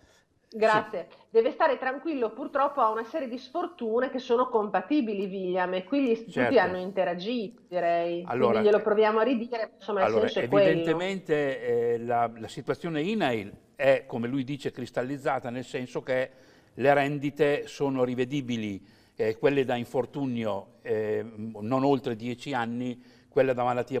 Grazie. Sì. Deve stare tranquillo, purtroppo ha una serie di sfortune che sono compatibili, William, e qui gli istituti certo. hanno interagito, direi. Allora, Quindi glielo proviamo a ridire, insomma allora, il senso è Evidentemente eh, la, la, situazione INAIL è, come lui dice, cristallizzata, nel senso che le rendite sono rivedibili, eh, quelle da infortunio eh, non oltre 10 anni, quelle da malattia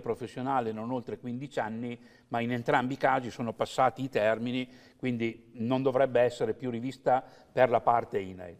professionale non oltre 15 anni, ma in entrambi i casi sono passati i termini, quindi non dovrebbe essere più rivista per la parte INAIL.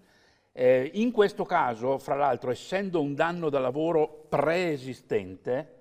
Eh, in questo caso, fra l'altro, essendo un danno da lavoro preesistente,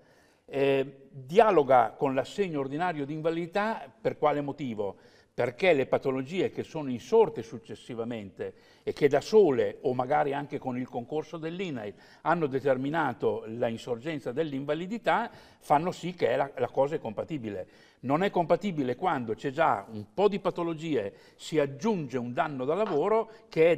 eh, dialoga con l'assegno ordinario di invalidità per quale motivo? Perché le patologie che sono insorte successivamente e che da sole o magari anche con il concorso dell'INAIL hanno determinato la insorgenza dell'invalidità fanno sì che la, la cosa è compatibile. Non è compatibile quando c'è già un po' di patologie, si aggiunge un danno da lavoro che è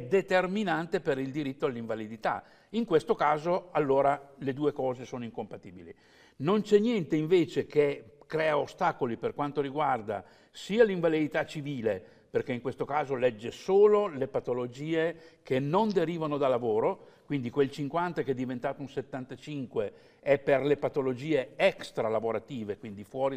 determinante per il diritto all'invalidità. In questo caso allora le due cose sono incompatibili. Non c'è niente invece che crea ostacoli per quanto riguarda sia l'invalidità civile, perché in questo caso legge solo le patologie che non derivano da lavoro, quindi quel 50 che è diventato un 75 è per le patologie extra lavorative, quindi fuori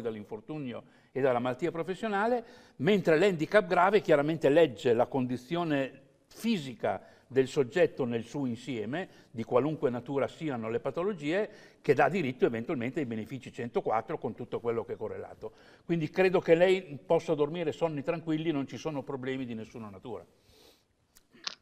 dall'infortunio e dalla malattia professionale, mentre l'handicap grave chiaramente legge la condizione fisica del soggetto nel suo insieme, di qualunque natura siano le patologie, che dà diritto eventualmente ai benefici 104 con tutto quello che è correlato. Quindi credo che lei possa dormire sonni tranquilli, non ci sono problemi di nessuna natura.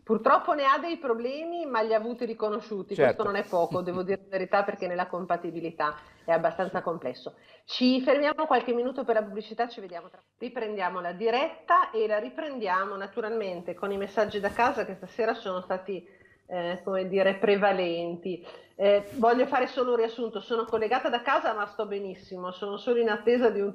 Purtroppo ne ha dei problemi, ma li ha avuti riconosciuti. Certo. Questo non è poco, devo dire la verità, perché nella compatibilità è abbastanza complesso. Ci fermiamo qualche minuto per la pubblicità, ci vediamo tra Riprendiamo la diretta e la riprendiamo naturalmente con i messaggi da casa che stasera sono stati, eh, come dire, prevalenti. Eh, voglio fare solo un riassunto, sono collegata da casa ma sto benissimo, sono solo in attesa di un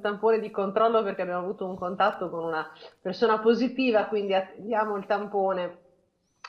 tampone di controllo perché abbiamo avuto un contatto con una persona positiva, quindi attendiamo il tampone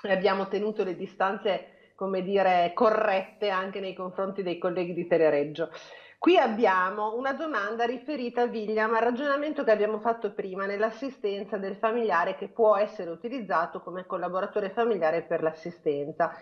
abbiamo tenuto le distanze, come dire, corrette anche nei confronti dei colleghi di Telereggio. Qui abbiamo una domanda riferita a William al ragionamento che abbiamo fatto prima nell'assistenza del familiare che può essere utilizzato come collaboratore familiare per l'assistenza.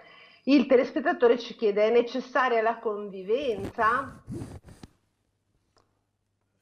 Il telespettatore ci chiede, è necessaria la convivenza?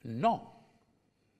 No,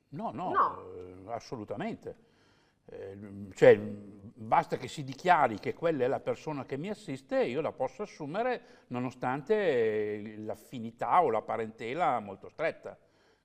no, no, No. eh, assolutamente. Eh, cioè, basta che si dichiari che quella è la persona che mi assiste e io la posso assumere nonostante l'affinità o la parentela molto stretta.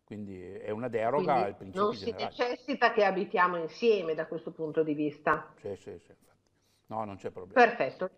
Quindi è una deroga Quindi al principio non si generale. necessita che abitiamo insieme da questo punto di vista. Sì, sì, sì. No, non c'è problema. Perfetto,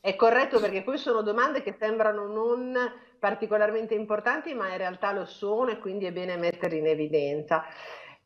è corretto perché poi sono domande che sembrano non particolarmente importanti, ma in realtà lo sono e quindi è bene metterle in evidenza.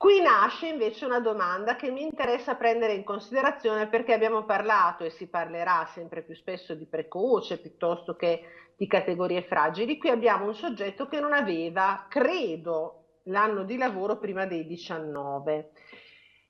Qui nasce invece una domanda che mi interessa prendere in considerazione perché abbiamo parlato e si parlerà sempre più spesso di precoce piuttosto che di categorie fragili. Qui abbiamo un soggetto che non aveva, credo, l'anno di lavoro prima dei 19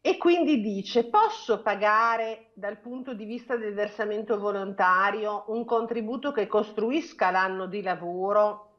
e quindi dice posso pagare dal punto di vista del versamento volontario un contributo che costruisca l'anno di lavoro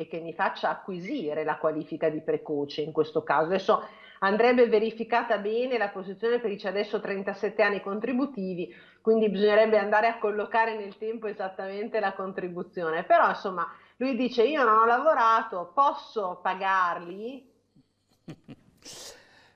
e che mi faccia acquisire la qualifica di precoce in questo caso. Adesso andrebbe verificata bene la posizione per i adesso 37 anni contributivi, quindi bisognerebbe andare a collocare nel tempo esattamente la contribuzione. Però insomma, lui dice io non ho lavorato, posso pagarli?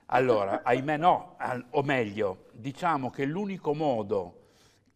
Allora, ahimè no, o meglio, diciamo che l'unico modo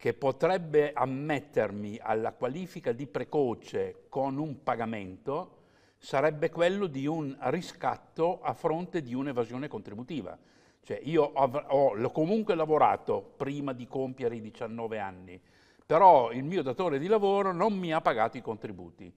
che potrebbe ammettermi alla qualifica di precoce con un pagamento sarebbe quello di un riscatto a fronte di un'evasione contributiva. Cioè io ho comunque lavorato prima di compiere i 19 anni, però il mio datore di lavoro non mi ha pagato i contributi.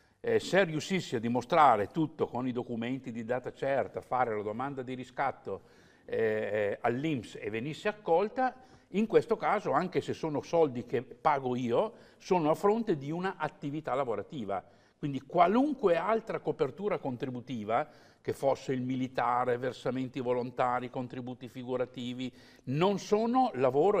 Eh, se riuscissi a dimostrare tutto con i documenti di data certa, fare la domanda di riscatto eh, all'INPS e venisse accolta, in questo caso, anche se sono soldi che pago io, sono a fronte di una attività lavorativa. Quindi qualunque altra copertura contributiva, che fosse il militare, versamenti volontari, contributi figurativi, non sono lavoro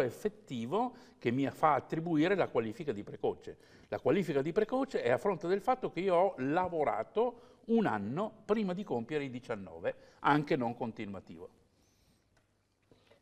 effettivo che mi fa attribuire la qualifica di precoce. La qualifica di precoce è a fronte del fatto che io ho lavorato un anno prima di compiere i 19, anche non continuativo.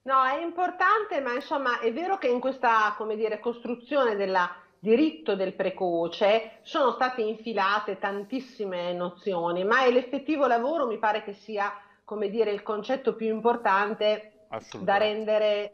No, è importante, ma insomma è vero che in questa, come dire, costruzione del diritto del precoce sono state infilate tantissime nozioni, ma l'effettivo lavoro mi pare che sia, come dire, il concetto più importante da rendere,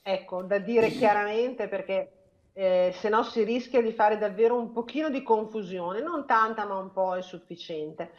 ecco, da dire chiaramente perché eh, se no si rischia di fare davvero un pochino di confusione, non tanta, ma un po' è sufficiente.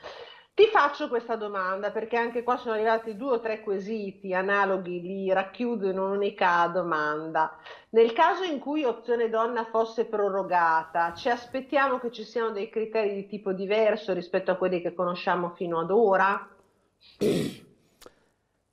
Ti faccio questa domanda perché anche qua sono arrivati due o tre quesiti analoghi, li racchiudo in un'unica domanda. Nel caso in cui opzione donna fosse prorogata, ci aspettiamo che ci siano dei criteri di tipo diverso rispetto a quelli che conosciamo fino ad ora?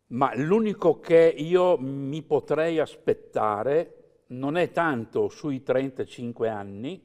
Ma l'unico che io mi potrei aspettare non è tanto sui 35 anni,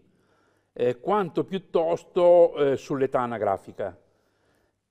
eh, quanto piuttosto eh, sull'età anagrafica,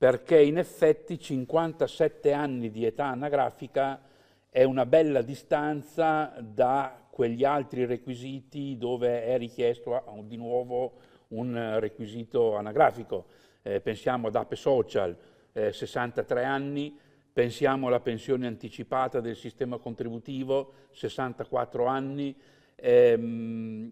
perché in effetti 57 anni di età anagrafica è una bella distanza da quegli altri requisiti dove è richiesto ah, di nuovo un requisito anagrafico. Eh, pensiamo ad Ape Social, eh, 63 anni, pensiamo alla pensione anticipata del sistema contributivo, 64 anni, ehm,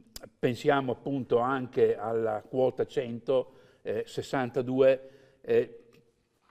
pensiamo appunto anche alla quota 100, eh, 62, eh,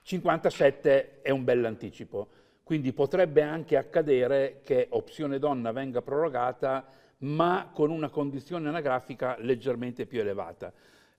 57 è un bell'anticipo. Quindi potrebbe anche accadere che opzione donna venga prorogata, ma con una condizione anagrafica leggermente più elevata.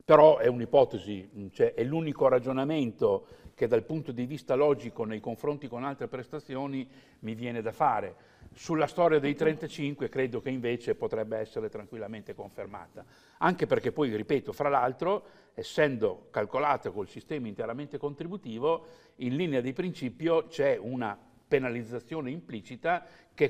Però è un'ipotesi, cioè è l'unico ragionamento che dal punto di vista logico nei confronti con altre prestazioni mi viene da fare. Sulla storia dei 35 credo che invece potrebbe essere tranquillamente confermata, anche perché poi, ripeto, fra l'altro, essendo calcolata col sistema interamente contributivo, in linea di principio c'è una penalizzazione implicita che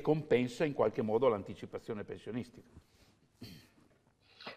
compensa in qualche modo l'anticipazione pensionistica.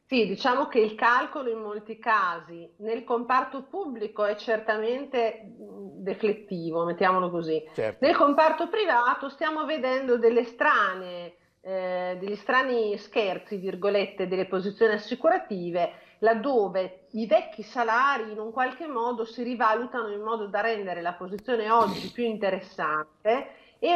Sì, diciamo che il calcolo in molti casi nel comparto pubblico è certamente deflettivo, mettiamolo così. Certo. Nel comparto privato stiamo vedendo delle strane, eh, degli strani scherzi, virgolette, delle posizioni assicurative, laddove i vecchi salari in un qualche modo si rivalutano in modo da rendere la posizione oggi più interessante e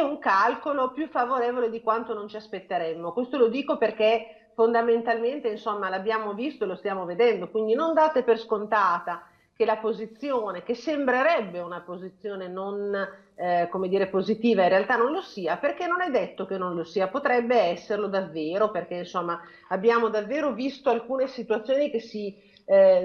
un calcolo più favorevole di quanto non ci aspetteremmo. Questo lo dico perché fondamentalmente insomma l'abbiamo visto e lo stiamo vedendo, quindi non date per scontata che la posizione, che sembrerebbe una posizione non eh, come dire positiva, in realtà non lo sia, perché non è detto che non lo sia, potrebbe esserlo davvero, perché insomma abbiamo davvero visto alcune situazioni che si eh,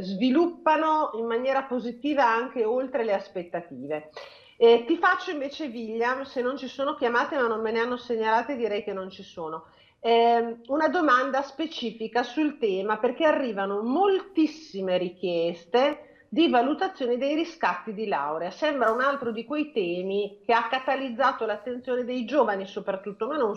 sviluppano in maniera positiva anche oltre le aspettative. Eh, ti faccio invece, William, se non ci sono chiamate ma non me ne hanno segnalate, direi che non ci sono eh, una domanda specifica sul tema perché arrivano moltissime richieste di valutazione dei riscatti di laurea. Sembra un altro di quei temi che ha catalizzato l'attenzione dei giovani soprattutto, ma non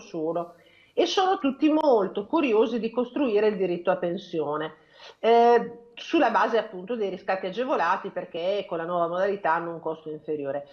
solo, e sono tutti molto curiosi di costruire il diritto a pensione. Eh, sulla base appunto dei riscatti agevolati perché con la nuova modalità hanno un costo inferiore.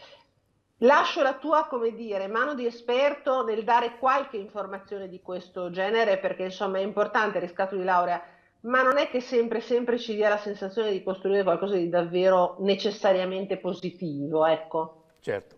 Lascio la tua, come dire, mano di esperto nel dare qualche informazione di questo genere, perché insomma è importante il riscatto di laurea, ma non è che sempre, sempre ci dia la sensazione di costruire qualcosa di davvero necessariamente positivo, ecco. Certo.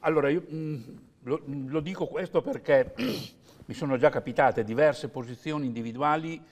Allora, io mh, mm, lo, lo dico questo perché mi sono già capitate diverse posizioni individuali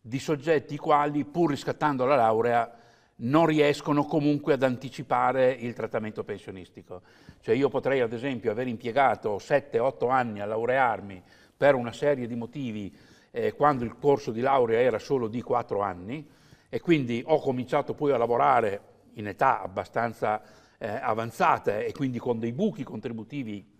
di soggetti i quali, pur riscattando la laurea, non riescono comunque ad anticipare il trattamento pensionistico. Cioè io potrei ad esempio aver impiegato 7-8 anni a laurearmi per una serie di motivi eh, quando il corso di laurea era solo di 4 anni e quindi ho cominciato poi a lavorare in età abbastanza eh, avanzata e quindi con dei buchi contributivi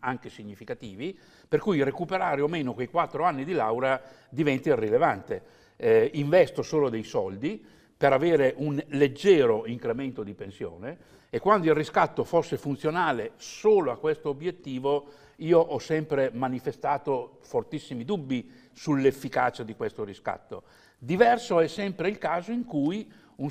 anche significativi, per cui recuperare o meno quei 4 anni di laurea diventa irrilevante. Eh, investo solo dei soldi, per avere un leggero incremento di pensione e quando il riscatto fosse funzionale solo a questo obiettivo, io ho sempre manifestato fortissimi dubbi sull'efficacia di questo riscatto. Diverso è sempre il caso in cui un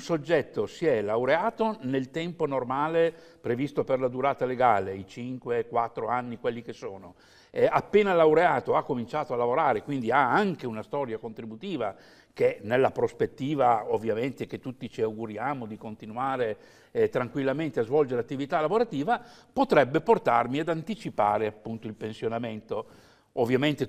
soggetto si è laureato nel tempo normale previsto per la durata legale, i 5-4 anni, quelli che sono. Eh, appena laureato ha cominciato a lavorare, quindi ha anche una storia contributiva che nella prospettiva ovviamente che tutti ci auguriamo di continuare eh, tranquillamente a svolgere attività lavorativa, potrebbe portarmi ad anticipare appunto il pensionamento. Ovviamente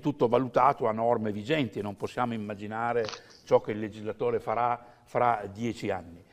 tutto valutato a norme vigenti, non possiamo immaginare ciò che il legislatore farà fra dieci anni.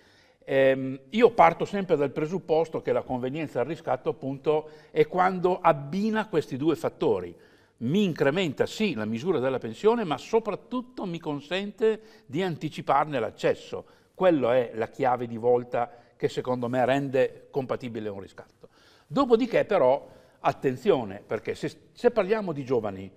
Eh, io parto sempre dal presupposto che la convenienza al riscatto appunto è quando abbina questi due fattori, mi incrementa sì la misura della pensione, ma soprattutto mi consente di anticiparne l'accesso. Quello è la chiave di volta che secondo me rende compatibile un riscatto. Dopodiché però, attenzione, perché se, se parliamo di giovani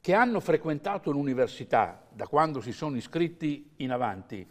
che hanno frequentato l'università da quando si sono iscritti in avanti,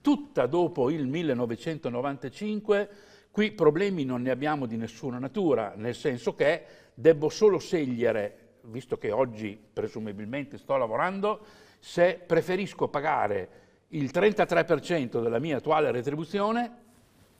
tutta dopo il 1995, qui problemi non ne abbiamo di nessuna natura, nel senso che debbo solo scegliere visto che oggi presumibilmente sto lavorando, se preferisco pagare il 33% della mia attuale retribuzione,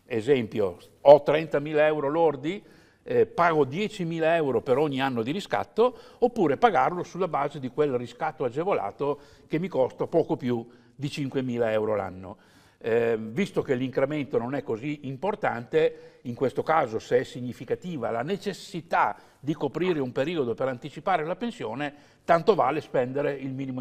esempio, ho 30.000 euro lordi, eh, pago 10.000 euro per ogni anno di riscatto, oppure pagarlo sulla base di quel riscatto agevolato che mi costa poco più di 5.000 euro l'anno. Eh, visto che l'incremento non è così importante, in questo caso se è significativa la necessità di coprire un periodo per anticipare la pensione, tanto vale spendere il minimo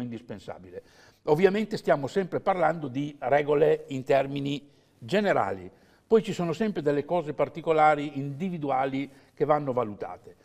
indispensabile. Ovviamente stiamo sempre parlando di regole in termini generali, poi ci sono sempre delle cose particolari, individuali, che vanno valutate.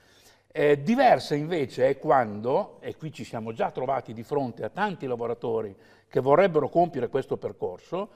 Eh, diversa invece è quando, e qui ci siamo già trovati di fronte a tanti lavoratori che vorrebbero compiere questo percorso,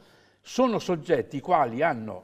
sono soggetti i quali hanno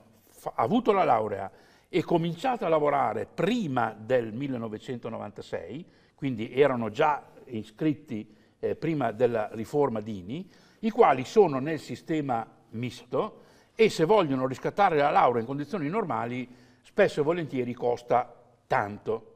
avuto la laurea e cominciato a lavorare prima del 1996, quindi erano già iscritti eh, prima della riforma Dini, i quali sono nel sistema misto e se vogliono riscattare la laurea in condizioni normali, spesso e volentieri costa tanto.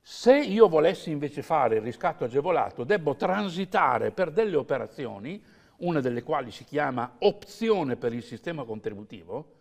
Se io volessi invece fare il riscatto agevolato, devo transitare per delle operazioni, una delle quali si chiama opzione per il sistema contributivo,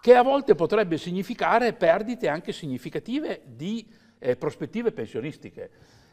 che a volte potrebbe significare perdite anche significative di eh, prospettive pensionistiche.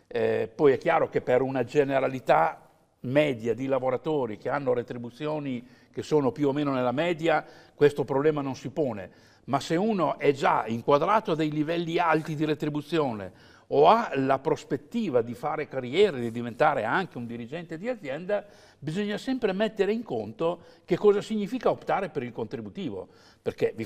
Eh, poi è chiaro che per una generalità media di lavoratori che hanno retribuzioni che sono più o meno nella media, questo problema non si pone. Ma se uno è già inquadrato a dei livelli alti di retribuzione o ha la prospettiva di fare carriera, di diventare anche un dirigente di azienda, bisogna sempre mettere in conto che cosa significa optare per il contributivo. Perché vi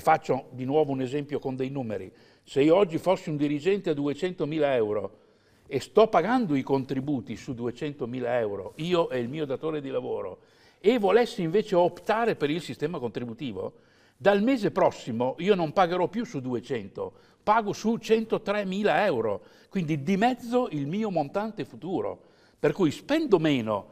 faccio di nuovo un esempio con dei numeri. Se io oggi fossi un dirigente a 200.000 euro e sto pagando i contributi su 200.000 euro, io e il mio datore di lavoro, e volessi invece optare per il sistema contributivo, dal mese prossimo io non pagherò più su 200, pago su 103.000 euro, quindi dimezzo il mio montante futuro. Per cui spendo meno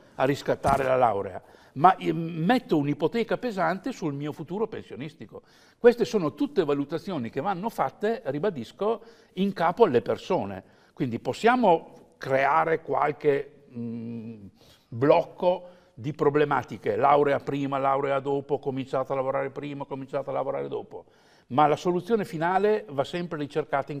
a riscattare la laurea, ma metto un'ipoteca pesante sul mio futuro pensionistico. Queste sono tutte valutazioni che vanno fatte, ribadisco, in capo alle persone. Quindi possiamo creare qualche mh, mm, blocco di problematiche, laurea prima, laurea dopo, cominciato a lavorare prima, cominciato a lavorare dopo, ma la soluzione finale va sempre ricercata in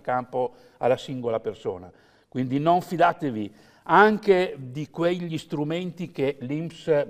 campo alla singola persona. Quindi non fidatevi anche di quegli strumenti che l'INPS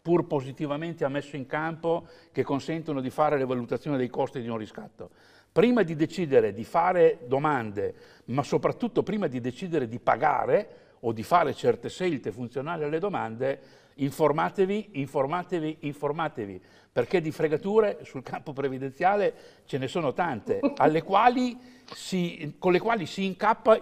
pur positivamente ha messo in campo che consentono di fare le valutazioni dei costi di un riscatto. Prima di decidere di fare domande, ma soprattutto prima di decidere di pagare o di fare certe scelte funzionali alle domande, informatevi, informatevi, informatevi, perché di fregature sul campo previdenziale ce ne sono tante, quali si, con le quali si incappa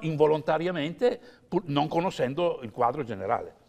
involontariamente pur non conoscendo il quadro generale.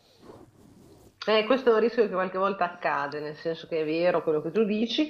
Eh, questo è un rischio che qualche volta accade, nel senso che è vero quello che tu dici.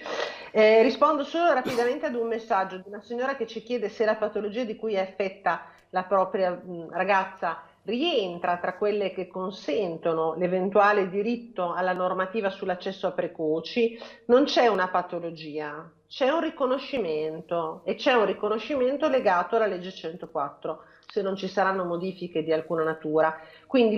Eh, rispondo solo rapidamente ad un messaggio di una signora che ci chiede se la patologia di cui è affetta la propria mh, ragazza rientra tra quelle che consentono l'eventuale diritto alla normativa sull'accesso a precoci, non c'è una patologia, c'è un riconoscimento e c'è un riconoscimento legato alla legge 104 se non ci saranno modifiche di alcuna natura. Quindi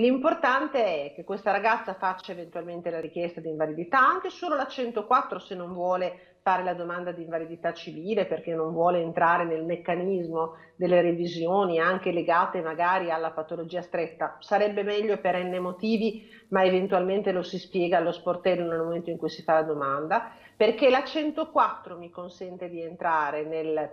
l'importante è che questa ragazza faccia eventualmente la richiesta di invalidità, anche solo la 104 se non vuole fare la domanda di invalidità civile perché non vuole entrare nel meccanismo delle revisioni anche legate magari alla patologia stretta. Sarebbe meglio per n motivi, ma eventualmente lo si spiega allo sportello nel momento in cui si fa la domanda, perché la 104 mi consente di entrare nel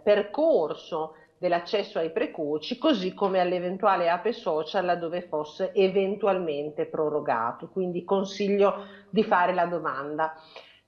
percorso dell'accesso ai precoci, così come all'eventuale ape social laddove fosse eventualmente prorogato. Quindi consiglio di fare la domanda.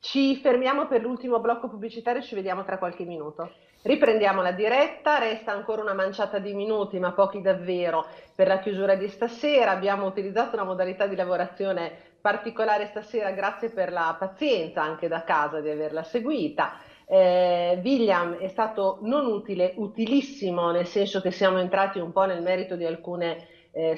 Ci fermiamo per l'ultimo blocco pubblicitario, ci vediamo tra qualche minuto. Riprendiamo la diretta, resta ancora una manciata di minuti, ma pochi davvero, per la chiusura di stasera. Abbiamo utilizzato una modalità di lavorazione particolare stasera, grazie per la pazienza anche da casa di averla seguita. Eh, William è stato non utile, utilissimo, nel senso che siamo entrati un po' nel merito di alcune eh,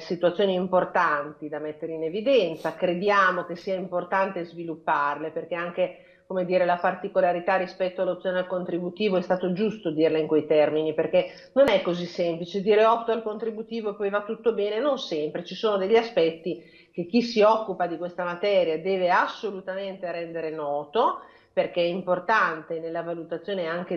situazioni importanti da mettere in evidenza, crediamo che sia importante svilupparle perché anche come dire, la particolarità rispetto all'opzione al contributivo è stato giusto dirla in quei termini perché non è così semplice. Dire opto al contributivo e poi va tutto bene, non sempre, ci sono degli aspetti che chi si occupa di questa materia deve assolutamente rendere noto perché è importante nella valutazione anche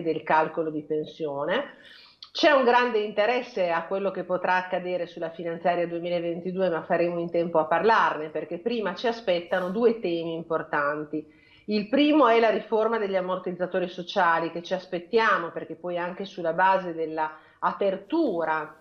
del calcolo di pensione c'è un grande interesse a quello che potrà accadere sulla finanziaria 2022, ma faremo in tempo a parlarne, perché prima ci aspettano due temi importanti. Il primo è la riforma degli ammortizzatori sociali che ci aspettiamo, perché poi anche sulla base dell'apertura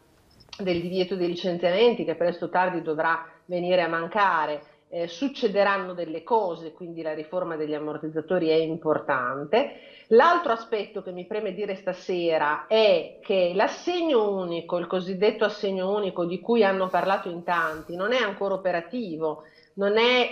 del divieto dei licenziamenti, che presto o tardi dovrà venire a mancare, eh, succederanno delle cose, quindi la riforma degli ammortizzatori è importante. L'altro aspetto che mi preme dire stasera è che l'assegno unico, il cosiddetto assegno unico di cui hanno parlato in tanti, non è ancora operativo non è,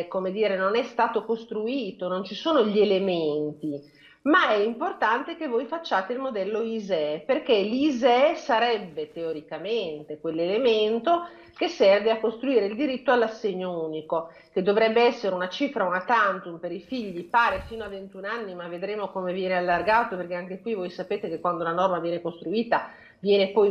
eh, come dire, non è stato costruito, non ci sono gli elementi ma è importante che voi facciate il modello ISEE, perché l'ISEE sarebbe teoricamente quell'elemento che serve a costruire il diritto all'assegno unico, che dovrebbe essere una cifra una tantum per i figli pare fino a 21 anni, ma vedremo come viene allargato, perché anche qui voi sapete che quando una norma viene costruita viene poi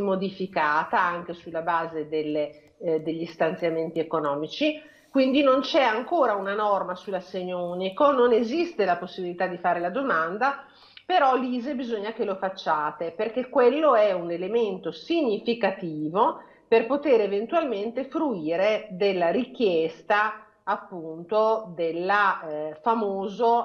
modificata anche sulla base delle, eh, degli stanziamenti economici quindi non c'è ancora una norma sull'assegno unico, non esiste la possibilità di fare la domanda, però l'ISE bisogna che lo facciate perché quello è un elemento significativo per poter eventualmente fruire della richiesta appunto del eh, famoso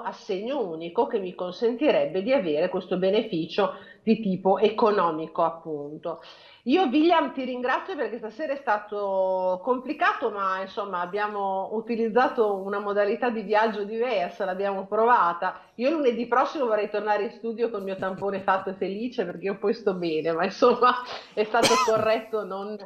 assegno unico che mi consentirebbe di avere questo beneficio di tipo economico appunto. Io William ti ringrazio perché stasera è stato complicato, ma insomma abbiamo utilizzato una modalità di viaggio diversa, l'abbiamo provata. Io lunedì prossimo vorrei tornare in studio con il mio tampone fatto e felice perché io poi sto bene, ma insomma è stato corretto non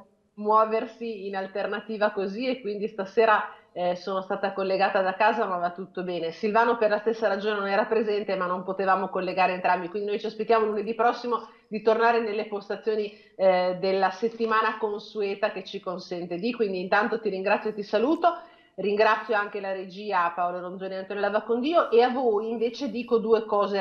muoversi in alternativa così e quindi stasera eh, sono stata collegata da casa ma va tutto bene. Silvano per la stessa ragione non era presente ma non potevamo collegare entrambi, quindi noi ci aspettiamo lunedì prossimo di tornare nelle postazioni eh, della settimana consueta che ci consente di, quindi intanto ti ringrazio e ti saluto. Ringrazio anche la regia Paolo Ronzoni e Antonio Lavacondio e a voi invece dico due cose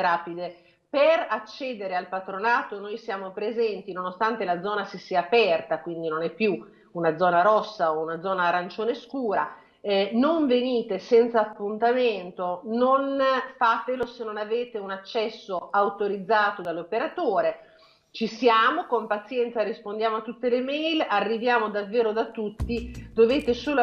rapide. Per accedere al patronato noi siamo presenti nonostante la zona si sia aperta, quindi non è più una zona rossa o una zona arancione scura, eh, non venite senza appuntamento, non fatelo se non avete un accesso autorizzato dall'operatore. Ci siamo, con pazienza rispondiamo a tutte le mail, arriviamo davvero da tutti, dovete solo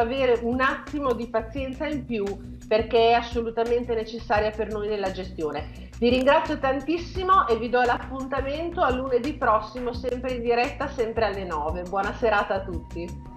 avere un attimo di pazienza in più perché è assolutamente necessaria per noi nella gestione. Vi ringrazio tantissimo e vi do l'appuntamento a lunedì prossimo, sempre in diretta, sempre alle 9. Buona serata a tutti.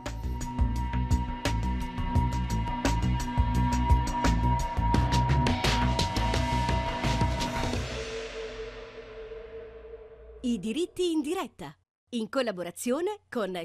I diritti in diretta, in collaborazione con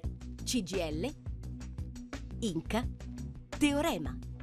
CGL, Inca, Teorema.